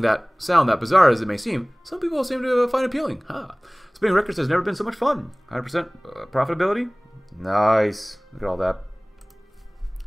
that sound that bizarre as it may seem. Some people seem to find appealing. Huh. Spinning records has never been so much fun. 100% uh, profitability. Nice. Look at all that.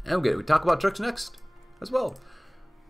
And we, get, we talk about trucks next as well.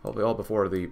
Hopefully all before the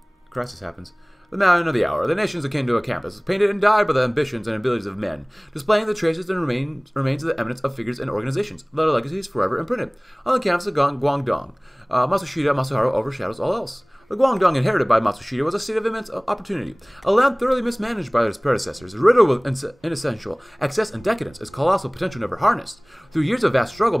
crisis happens. The man of the hour. The nations is akin to a campus, painted and dyed by the ambitions and abilities of men, displaying the traces and remains, remains of the eminence of figures and organizations. Their legacies forever imprinted. On the canvas of Guangdong, uh, Matsushita Masaharu overshadows all else. The Guangdong inherited by Matsushita was a state of immense opportunity, a land thoroughly mismanaged by its predecessors, riddled with inessential excess and decadence, its colossal potential never harnessed. Through years of vast struggle,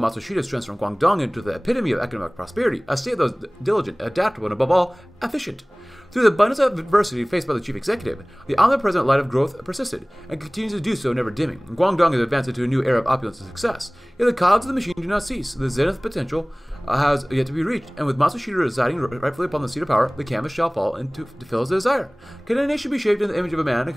Matsushita transformed Guangdong into the epitome of economic prosperity, a state that was diligent, adaptable, and above all, efficient. Through the abundance of adversity faced by the chief executive, the omnipresent light of growth persisted, and continues to do so, never dimming. Guangdong has advanced into a new era of opulence and success. Yet the cogs of the machine do not cease. The zenith potential uh, has yet to be reached, and with Matsushita residing rightfully upon the seat of power, the canvas shall fall into to fill his desire. Can a nation be shaped in the image of a man and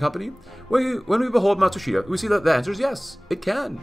company? When we, when we behold Matsushita, we see that the answer is yes, it can.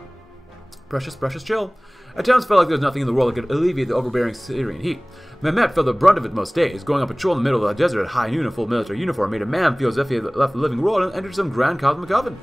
Precious, precious chill. At times felt like there was nothing in the world that could alleviate the overbearing Syrian heat. Mehmet felt the brunt of it most days. Going on patrol in the middle of the desert at high noon in full military uniform made a man feel as if he had left the living world and entered some grand cosmic oven.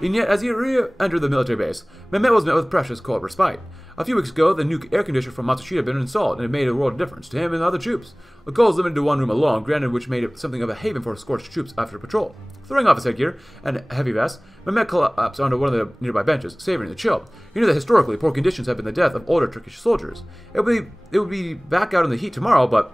And yet, as he re-entered the military base, Mehmet was met with precious cold respite. A few weeks ago, the new air conditioner from Matsushita had been installed, and it made a world of difference to him and the other troops. The cold was limited to one room alone, granted which made it something of a haven for scorched troops after patrol. Throwing off his headgear and heavy vest, Mehmet collapsed onto one of the nearby benches, savoring the chill. He knew that historically, poor conditions had been the death of older Turkish soldiers. It would be, it would be back out in the heat tomorrow, but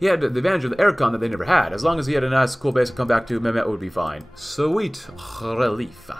he had the advantage of the aircon that they never had. As long as he had a nice, cool base to come back to, Mehmet would be fine. Sweet relief.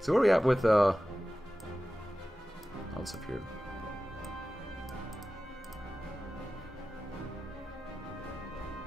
So where are we at with, uh... All this up here.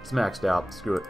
It's maxed out. Screw it.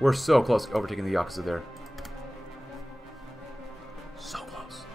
We're so close to overtaking the Yakuza there. So close.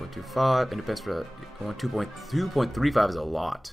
1.25. Independence for 2.2.35 is a lot.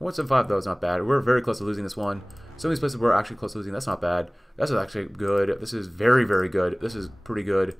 1.75 though is not bad. We're very close to losing this one. Some of these places we're actually close to losing. That's not bad. That's actually good. This is very, very good. This is pretty good.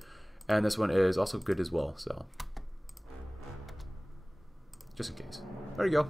And this one is also good as well. So, just in case. There you go.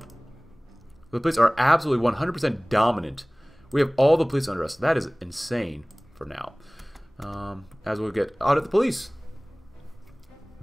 The police are absolutely 100% dominant. We have all the police under us. That is insane for now. Um, as we get out of the police.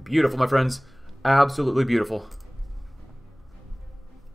Beautiful, my friends. Absolutely beautiful.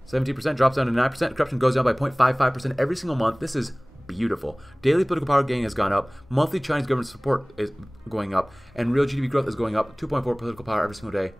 17% drops down to 9%. Corruption goes down by 0.55% every single month. This is beautiful. Daily political power gain has gone up. Monthly Chinese government support is going up. And real GDP growth is going up. 2.4 political power every single day.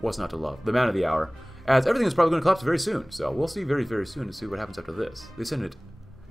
What's not to love? The man of the hour. As everything is probably going to collapse very soon. So we'll see very, very soon to see what happens after this. They send it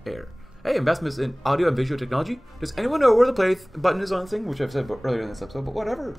air. Hey, investments in audio and visual technology. Does anyone know where the play button is on the thing? Which I've said earlier in this episode, but whatever.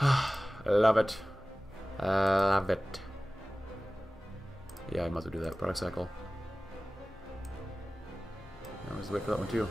Love it. Love it. Yeah, I might as well do that. Product cycle. I was wait for that one too.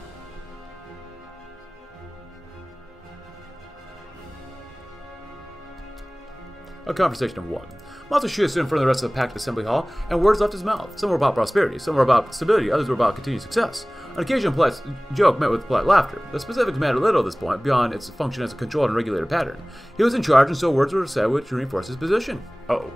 A conversation of one. Matsushita stood in front of the rest of the packed assembly hall, and words left his mouth. Some were about prosperity, some were about stability, others were about continued success. An occasional polite joke met with polite laughter. The specifics mattered little at this point, beyond its function as a controlled and regulated pattern. He was in charge, and so words were said which reinforced his position. Uh oh.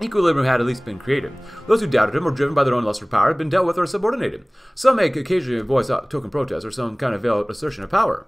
Equilibrium had at least been created. Those who doubted him or driven by their own lust for power had been dealt with or subordinated. Some may occasionally voice token protest or some kind of veiled assertion of power.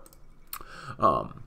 Um,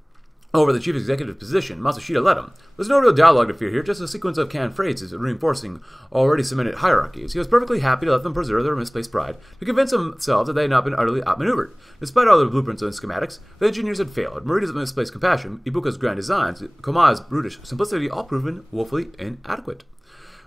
over the chief executive position, Matsushita led him. There's no real dialogue to fear here, just a sequence of canned phrases reinforcing already cemented hierarchies. He was perfectly happy to let them preserve their misplaced pride, to convince themselves that they had not been utterly outmaneuvered. Despite all their blueprints and schematics, the engineers had failed. Morita's misplaced compassion, Ibuka's grand designs, Koma's brutish simplicity, all proven woefully inadequate.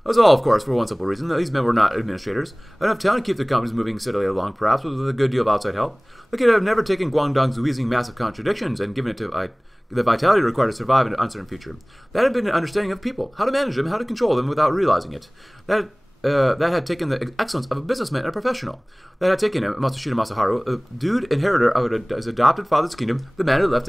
That was all, of course, for one simple reason that these men were not administrators. Enough talent to keep their companies moving steadily along, perhaps with a good deal of outside help. They could have never taken Guangdong's wheezing massive contradictions and given it to uh, the vitality required to survive in an uncertain future. That had been an understanding of people, how to manage them, how to control them without realizing it. That uh, that had taken the excellence of a businessman and a professional. That had taken him, Matsushita Masaharu, a dude inheritor of his adopted father's kingdom, the man who left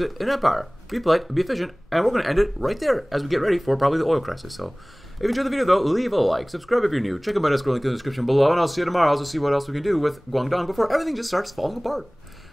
it an empire. Be polite, be efficient, and we're going to end it right there as we get ready for probably the oil crisis. So, if you enjoyed the video though, leave a like, subscribe if you're new, check out my Discord link in the description below, and I'll see you tomorrow to see what else we can do with Guangdong before everything just starts falling apart.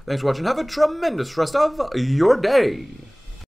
Thanks for watching. Have a tremendous rest of your day.